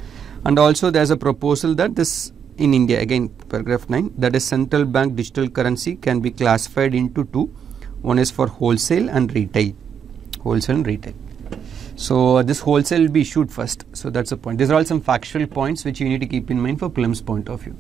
and also there's a proposal that this in India again paragraph 9 that is central bank digital currency can be classified into two. One is for wholesale and retail. Wholesale and retail. So uh, this wholesale will be issued first. So that's the point. These are all some factual points which you need to keep in mind for prelims point of view.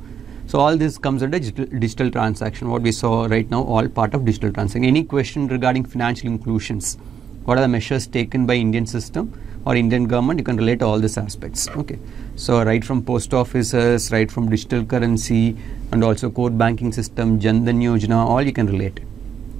So all this comes under digital, digital transaction. What we saw right now, all part of digital transaction. Any question regarding financial inclusions? What are the measures taken by Indian system or Indian government? You can relate all these aspects. Okay. So right from post offices, right from digital currency, and also core banking system, Jan Dhan Yojana, all you can relate.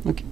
Okay.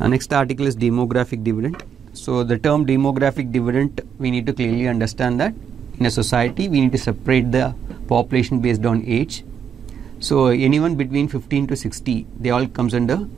Our next article is demographic dividend. So the term demographic dividend, we need to clearly understand that in a society we need to separate the population based on age. So anyone between 15 to 60, they all comes under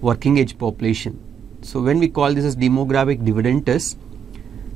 working age population. So when we call this as demographic dividend is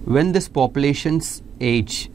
when this population's age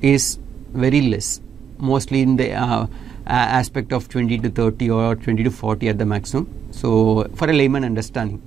is very less, mostly in the uh, aspect of 20 to 30 or 20 to 40 at the maximum. So for a layman understanding,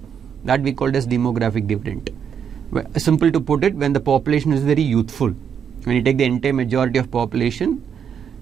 that we called as demographic dividend. Simple to put it, when the population is very youthful, when you take the entire majority of population,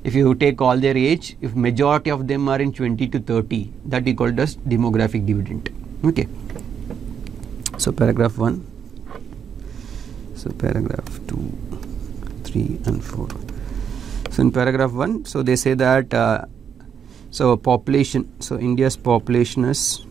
if you take all their age, if majority of them are in 20 to 30, that we called as demographic dividend. Okay. So paragraph 1. So paragraph 2, 3 and 4. So in paragraph 1, so they say that uh, so population, so India's population is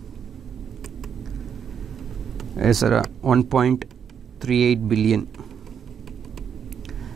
is around 1.38 billion.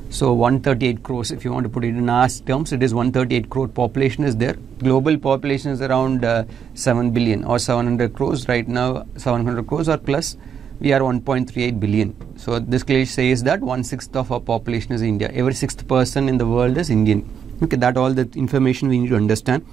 So 138 crores, if you want to put it in our terms, it is 138 crore population is there. Global population is around uh, 7 billion or 700 crores right now, 700 crores or plus. We are 1.38 billion. So this clearly says that one sixth of our population is India. Every sixth person in the world is Indian. Okay, that all the information we need to understand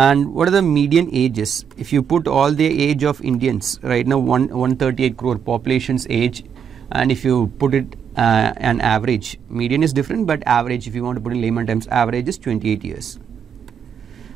and what are the median ages? If you put all the age of indians right now one 138 crore population's age and if you put it uh, an average median is different but average if you want to put in layman terms average is 28 years.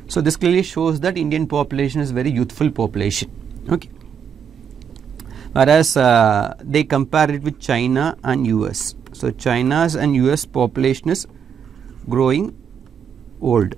So this clearly shows that indian population is very youthful population okay? Whereas uh, they compare it with china and us so china's and us population is growing old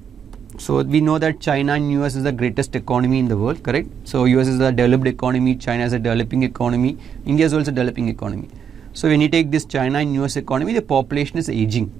so we know that China and US is the greatest economy in the world, correct? So US is a developed economy, China is a developing economy, India is also a developing economy. So when you take this China and US economy, the population is aging.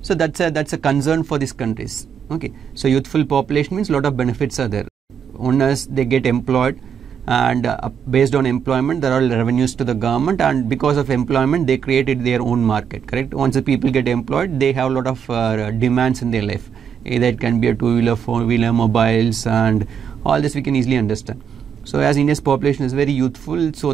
So that's a that's a concern for these countries. Okay. So youthful population means a lot of benefits are there. One is they get employed and uh, based on employment there are revenues to the government and because of employment they created their own market correct once the people get employed they have a lot of uh, demands in their life it can be a two-wheeler, four-wheeler, mobiles and all this we can easily understand. So as India's population is very youthful so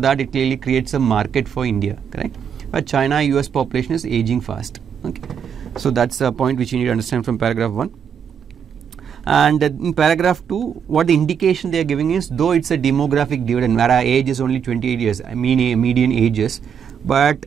that it clearly creates a market for India, correct? But China, US population is aging fast. Okay. So that's a point which you need to understand from paragraph 1. And in paragraph 2, what the indication they are giving is though it's a demographic dividend where our age is only 28 years, I mean eh, median ages, but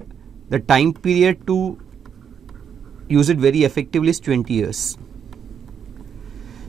the time period to use it very effectively is 20 years.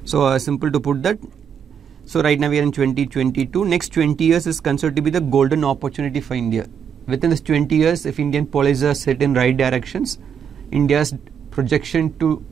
So uh, simple to put that. So right now we are in 2022. Next 20 years is considered to be the golden opportunity for India. Within this 20 years, if Indian policies are set in right directions, India's projection to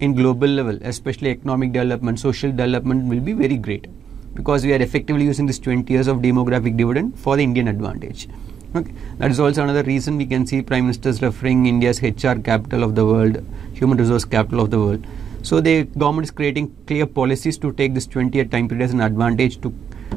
in global level, especially economic development, social development will be very great because we are effectively using this 20 years of demographic dividend for the Indian advantage. Okay. That is also another reason we can see Prime Ministers referring India's HR capital of the world, human resource capital of the world. So the government is creating clear policies to take this 20 year time period as an advantage to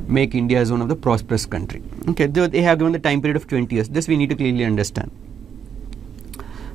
make India as one of the prosperous country. Okay, they have given the time period of 20 years. This we need to clearly understand.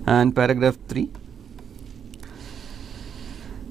and paragraph 3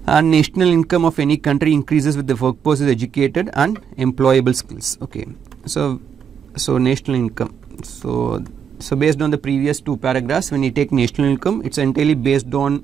and national income of any country increases with the workforce is educated and employable skills okay so so national income so so based on the previous two paragraphs when you take national income it's entirely based on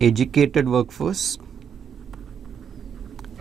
educated workforce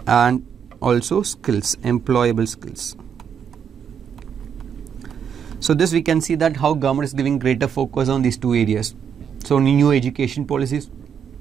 and also skills employable skills so this we can see that how government is giving greater focus on these two areas so new education policies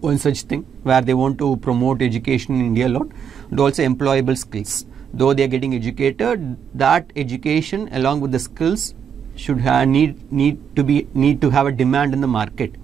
one such thing where they want to promote education in India a lot, and also employable skills. Though they are getting educated, that education along with the skills should have need need to be need to have a demand in the market.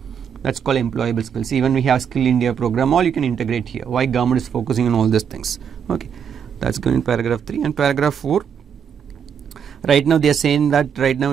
That's called employable skills. Even we have Skill India program, all you can integrate here. Why government is focusing on all these things? Okay, that's given in paragraph three and paragraph four. Right now they are saying that right now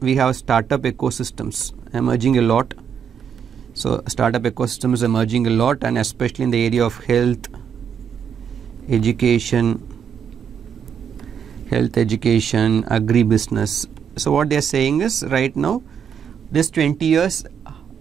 we have startup ecosystems emerging a lot so startup ecosystem is emerging a lot and especially in the area of health, education, health education, agri-business. So what they are saying is right now this 20 years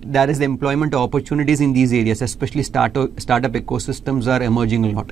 there is the employment opportunities in these areas especially startup, startup ecosystems are emerging a lot.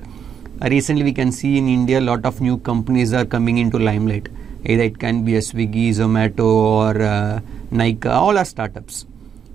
Uh, recently we can see in India a lot of new companies are coming into limelight either it can be a Swiggy, Zomato or uh, Nykaa all are startups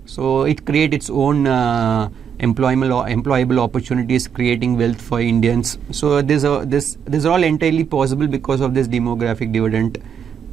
so it creates its own uh, employable employable opportunities, creating wealth for Indians. So this uh, this this is all entirely possible because of this demographic dividend.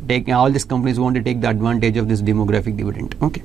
Taking all these companies want to take the advantage of this demographic dividend. Okay.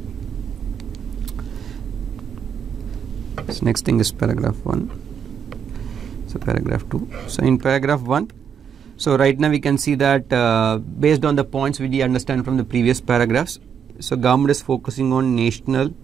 So next thing is paragraph one. So paragraph two. So in paragraph one. So right now we can see that uh, based on the points we understand from the previous paragraphs, so government is focusing on national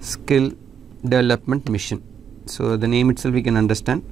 skill development mission so the name itself we can understand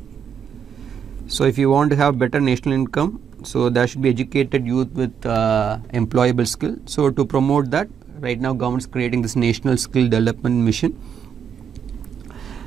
so if you want to have better national income so there should be educated youth with uh, employable skill so to promote that right now government is creating this national skill development mission.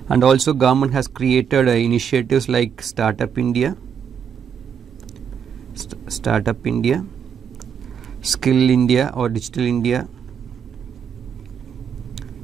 And also government has created uh, initiatives like startup india. St startup india. Skill india or digital india.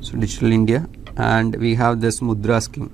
So digital india. And we have this mudra scheme.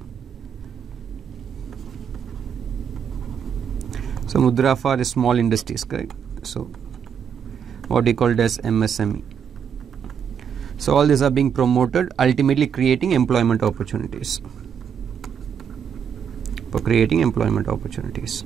So mudra for small industries correct? So what we called as msme so all these are being promoted ultimately creating employment opportunities. For creating employment opportunities.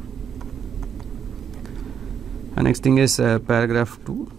And next thing is uh, paragraph 2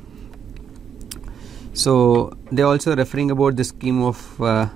so they also referring about the scheme of uh,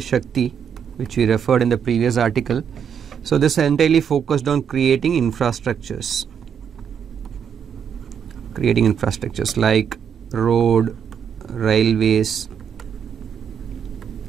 Shakti which we referred in the previous article. So this entirely focused on creating infrastructures. Creating infrastructures like road railways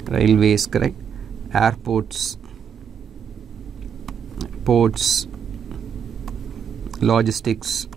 railways correct airports ports logistics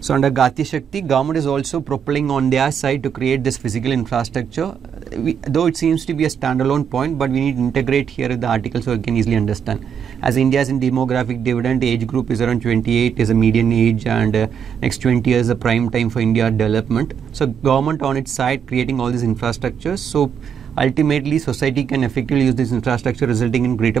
so under Gati Shakti, government is also propelling on their side to create this physical infrastructure. We, though it seems to be a standalone point, but we need to integrate here in the article so we can easily understand. As India is in demographic dividend, age group is around 28 is a median age and uh, next 20 years a prime time for India development. So government on its side creating all these infrastructures. So ultimately society can effectively use this infrastructure resulting in greater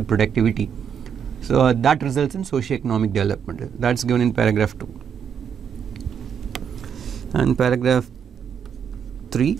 productivity. So uh, that results in socio-economic development. That's given in paragraph 2 and paragraph 3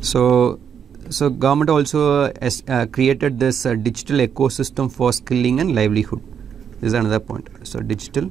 so so government also has uh, created this uh, digital ecosystem for skilling and livelihood. This is another point. So digital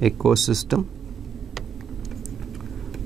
ecosystem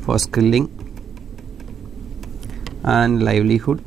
for skilling and livelihood.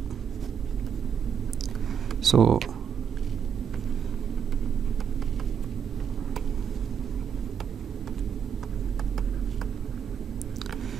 So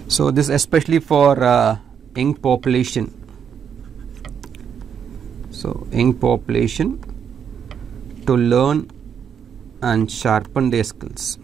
so this especially for uh, young population. So young population to learn and sharpen their skills.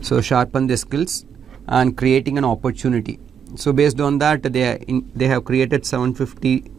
So sharpen their skills and creating an opportunity. So based on that they in, they have created 750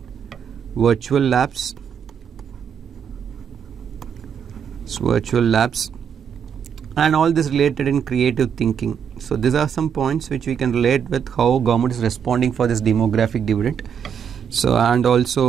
virtual labs. So virtual labs. And all this related in creative thinking so these are some points which we can relate with how government is responding for this demographic dividend so and also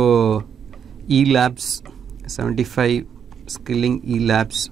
e-labs 75 skilling e-labs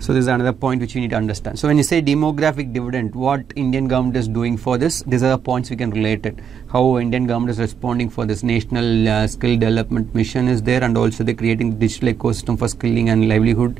so this is another point which you need to understand. So when you say demographic dividend, what Indian government is doing for this, these are the points we can relate it. How Indian government is responding for this national uh, skill development mission is there and also they're creating digital ecosystem for skilling and livelihood.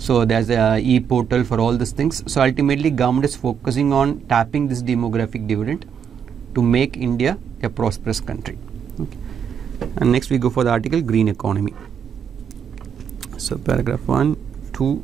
So there's a e-portal for all these things. So ultimately government is focusing on tapping this demographic dividend to make India a prosperous country. Okay. And next we go for the article green economy. So paragraph 1, 2,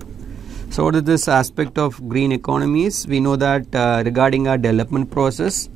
so what is this aspect of green economies? We know that uh, regarding our development process,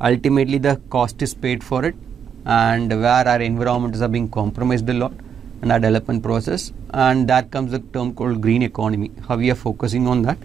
ultimately the cost is paid for it and where our environments are being compromised a lot in our development process and that comes the term called green economy. How we are focusing on that,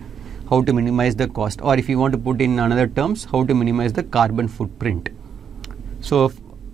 how to minimize the cost or if you want to put in another terms, how to minimize the carbon footprint. So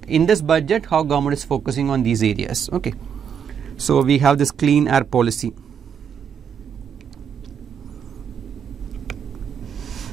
in this budget, how government is focusing on these areas. Okay. So we have this clean air policy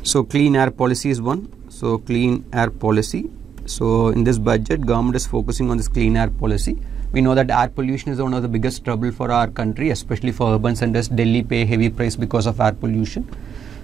so clean air policy is one so clean air policy so in this budget government is focusing on this clean air policy we know that air pollution is one of the biggest trouble for our country especially for urban centers. Delhi pay heavy price because of air pollution.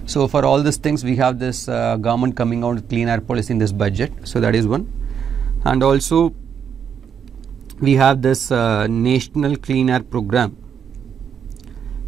So for all these things we have this uh, government coming out with clean air policy in this budget. So that is one. And also we have this uh, national clean air program.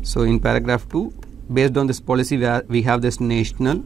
So in paragraph 2 based on this policy we, we have this national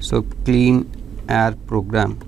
so clean air program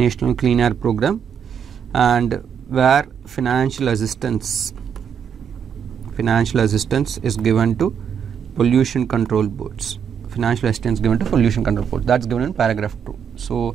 national clean air program and where financial assistance financial assistance is given to pollution control boards financial assistance given to pollution control boards that's given in paragraph 2 so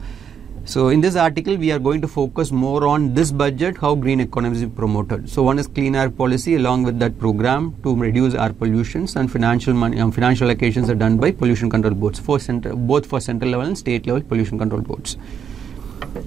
so in this article, we are going to focus more on this budget, how green economy is promoted. So one is clean air policy along with that program to reduce air pollutions and financial money, um, financial allocations are done by pollution control boards for center, both for central level and state level pollution control boards.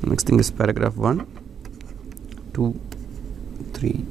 Next thing is paragraph 1, 2, 3,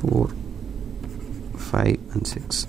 4, 5 and 6.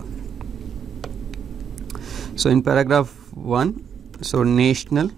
So in paragraph 1, so national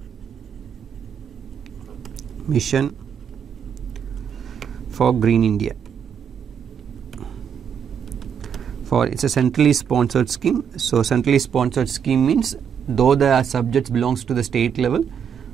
mission for green india. For it's a centrally sponsored scheme. So centrally sponsored scheme means though the subjects belongs to the state level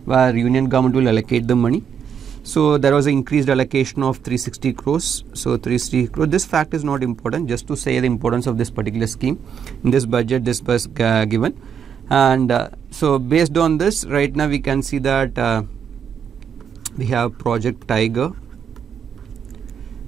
where union government will allocate the money. So there was an increased allocation of 360 crores. So 360 crores. This fact is not important just to say the importance of this particular scheme in this budget this was uh, given. And uh, so based on this right now we can see that uh, we have project tiger.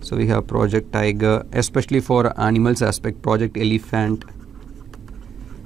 So we have project tiger especially for animals aspect project elephant.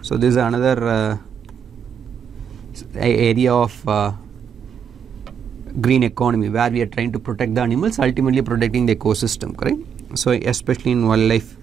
So this is another uh, area of uh, green economy where we are trying to protect the animals ultimately protecting the ecosystem correct so especially in wildlife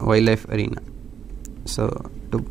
wildlife arena so to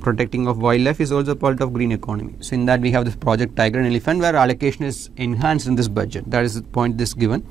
protecting of wildlife is also part of green economy. So in that we have this project Tiger and Elephant where allocation is enhanced in this budget. That is the point this given.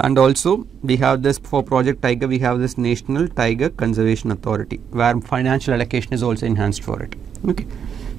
And also we have this for project Tiger we have this National Tiger Conservation Authority where financial allocation is also enhanced for it. Okay.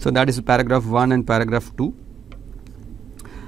So that is paragraph 1 and paragraph 2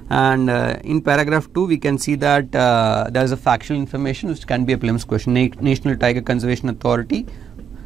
and uh, in paragraph 2 we can see that uh, there is a factual information which can be a prelims question Na national tiger conservation authority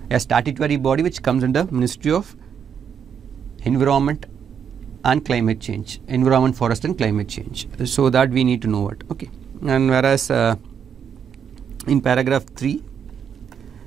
a statutory body which comes under Ministry of Environment and Climate Change, Environment, Forest and Climate Change. So that we need to know it. Okay. And whereas uh, in paragraph 3,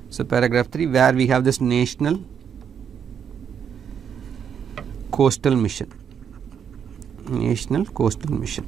so paragraph 3 where we have this National Coastal Mission. National Coastal Mission.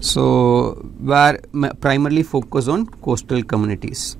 So, where primarily focus on coastal communities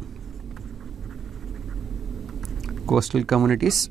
coastal communities.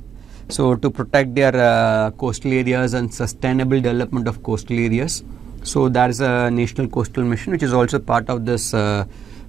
So, to protect their uh, coastal areas and sustainable development of coastal areas. So, there is a national coastal mission which is also part of this uh,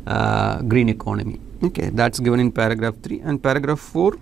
uh, green economy. Okay, that's given in paragraph 3 and paragraph 4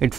it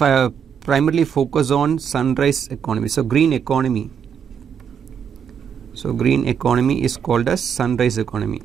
primarily focus on sunrise economy. So, green economy So green economy is called as sunrise economy.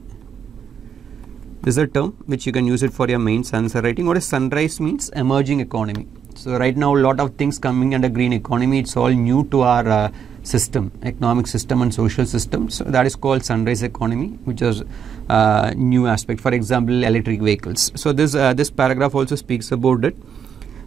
This is a term which you can use it for your mains answer writing. What is sunrise means emerging economy. So right now a lot of things coming under green economy. It's all new to our uh, system, economic system and social system. So that is called sunrise economy, which is uh, new aspect. For example, electric vehicles. So this uh, this paragraph also speaks about it.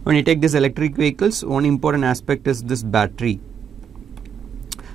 When you take these electric vehicles, one important aspect is this battery.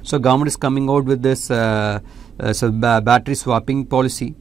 So government is coming out with this uh, uh, so ba battery swapping policy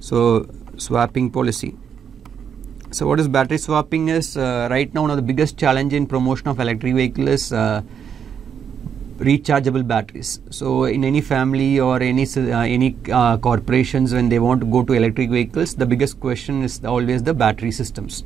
so swapping policy. So what is battery swapping is uh, right now one of the biggest challenge in promotion of electric vehicle is uh, rechargeable batteries. So in any family or any uh, any uh, corporations when they want to go to electric vehicles, the biggest question is always the battery systems.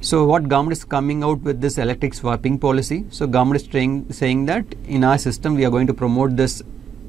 So what government is coming out with this electric swapping policy? So government is saying, saying that in our system we are going to promote this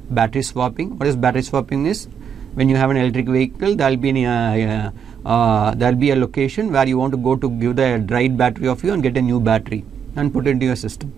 battery swapping. What is battery swapping is when you have an electric vehicle there will be any, uh, uh, there will be a location where you want to go to give the dried battery of you and get a new battery and put it into your system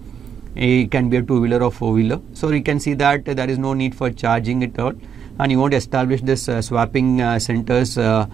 it can be a two wheeler or four wheeler so you can see that there is no need for charging it out and you want to establish this uh, swapping uh, centers uh, uh,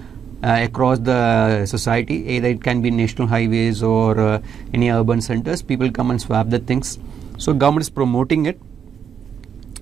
across the society either it can be national highways or any urban centers people come and swap the things so government is promoting it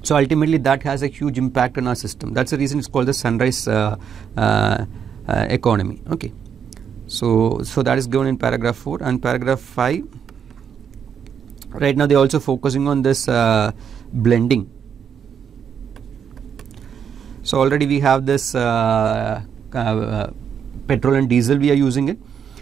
so ultimately, that has a huge impact on our system. That's the reason it's called the sunrise uh, uh, uh, economy. Okay. So, so that is given in paragraph 4 and paragraph 5. Right now, they're also focusing on this uh, blending. So already we have this uh, uh, petrol and diesel. We are using it.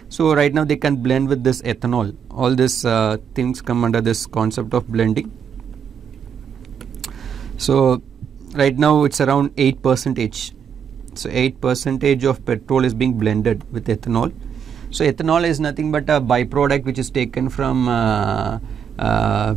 So right now they can blend with this ethanol. All these things come under this concept of blending so right now it's around 8 percentage. So 8 percentage of petrol is being blended with ethanol. So ethanol is nothing but a byproduct which is taken from uh, uh,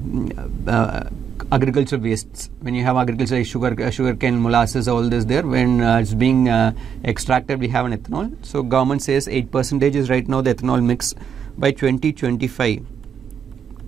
uh, wastes. When you have agricultural sugar, uh, sugar cane, molasses, all this there, when uh, it's being uh, extracted, we have an ethanol. So government says 8 percentage is right now the ethanol mix. By 2025,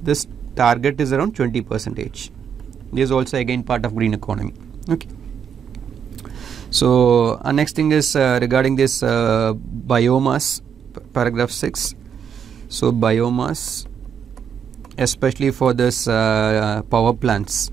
this target is around 20 percentage this is also again part of green economy okay so our next thing is uh, regarding this biomass paragraph 6 so biomass especially for this uh, power plants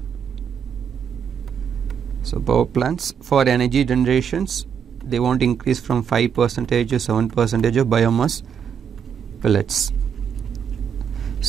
so power plants for energy generations they want to increase from 5 percentage to 7 percentage of biomass pellets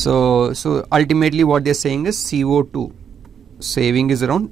so so ultimately what they're saying is co2 saving is around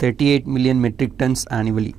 38 million metric tons annually.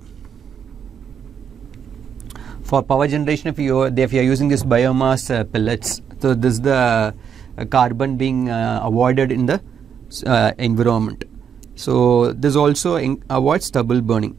For power generation, if you if you are using this biomass uh, pellets, so this is the uh, carbon being uh, avoided in the uh, environment. So this also avoids stubble burning.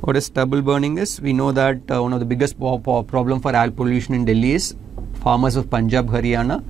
What is stubble burning is? We know that uh, one of the biggest problem for air pollution in Delhi is farmers of Punjab, Haryana,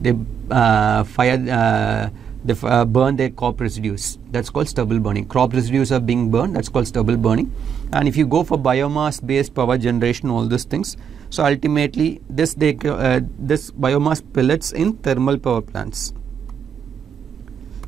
they uh, fire, uh, they burn their crop residues. That's called stubble burning. Crop residues are being burned. That's called stubble burning. And if you go for biomass-based power generation, all these things, so ultimately this they uh, this biomass pellets in thermal power plants.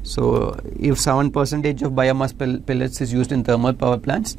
So if seven percentage of biomass pellets is used in thermal power plants,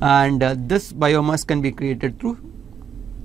and uh, this biomass can be created through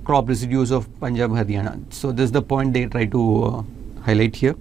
crop residues of Punjab Haryana. So this is the point they try to uh, highlight here.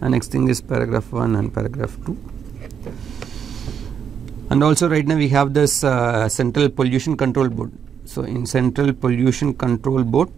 And next thing is paragraph 1 and paragraph 2. And also right now we have this uh, central pollution control board. So in central pollution control board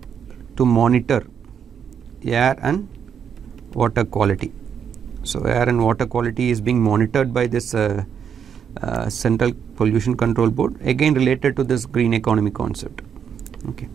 to monitor air and water quality. So air and water quality is being monitored by this uh, uh, central pollution control board again related to this green economy concept okay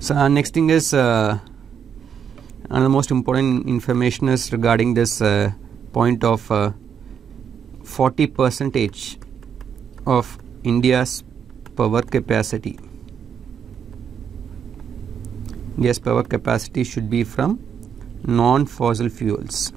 so next thing is uh, another most important information is regarding this uh, point of uh, 40 percentage of India's power capacity India's power capacity should be from non-fossil fuels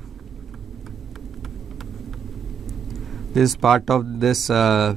this is part of this uh,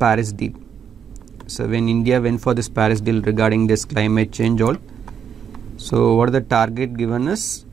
Paris deal. So when India went for this Paris deal regarding this climate change all, So what are the target given us?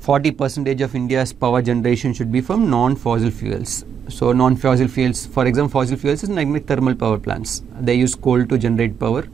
40 percentage of India's power generation should be from non-fossil fuels. So non-fossil fuels, for example, fossil fuels is like thermal power plants. They use coal to generate power.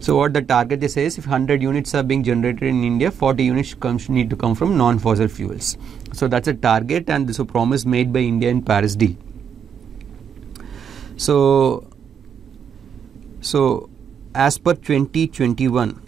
So what the target they say is if 100 units are being generated in India, 40 units comes, need to come from non-fossil fuels. So that's a target and this is a promise made by India in Paris deal. So, so as per 2021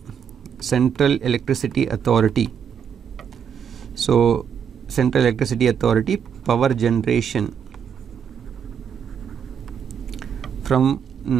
Central Electricity Authority so, Central Electricity Authority power generation from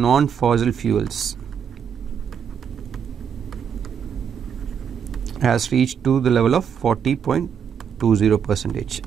non-fossil fuels has reached to the level of 40.20 percentage.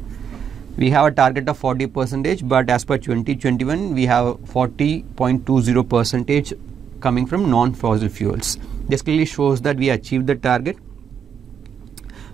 We have a target of 40 percentage, but as per 2021, we have 40.20 percentage coming from non-fossil fuels. This clearly shows that we achieved the target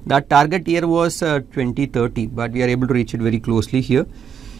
the target year was uh, 2030 but we are able to reach it very closely here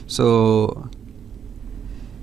so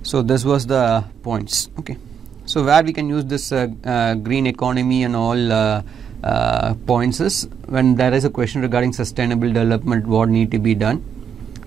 so this was the points. Okay. So where we can use this uh, uh, green economy and all uh, uh, points is when there is a question regarding sustainable development what need to be done.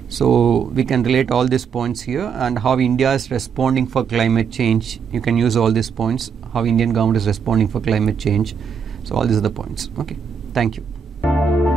So we can relate all these points here and how India is responding for climate change. You can use all these points how Indian government is responding for climate change. So all these are the points. Okay. Thank you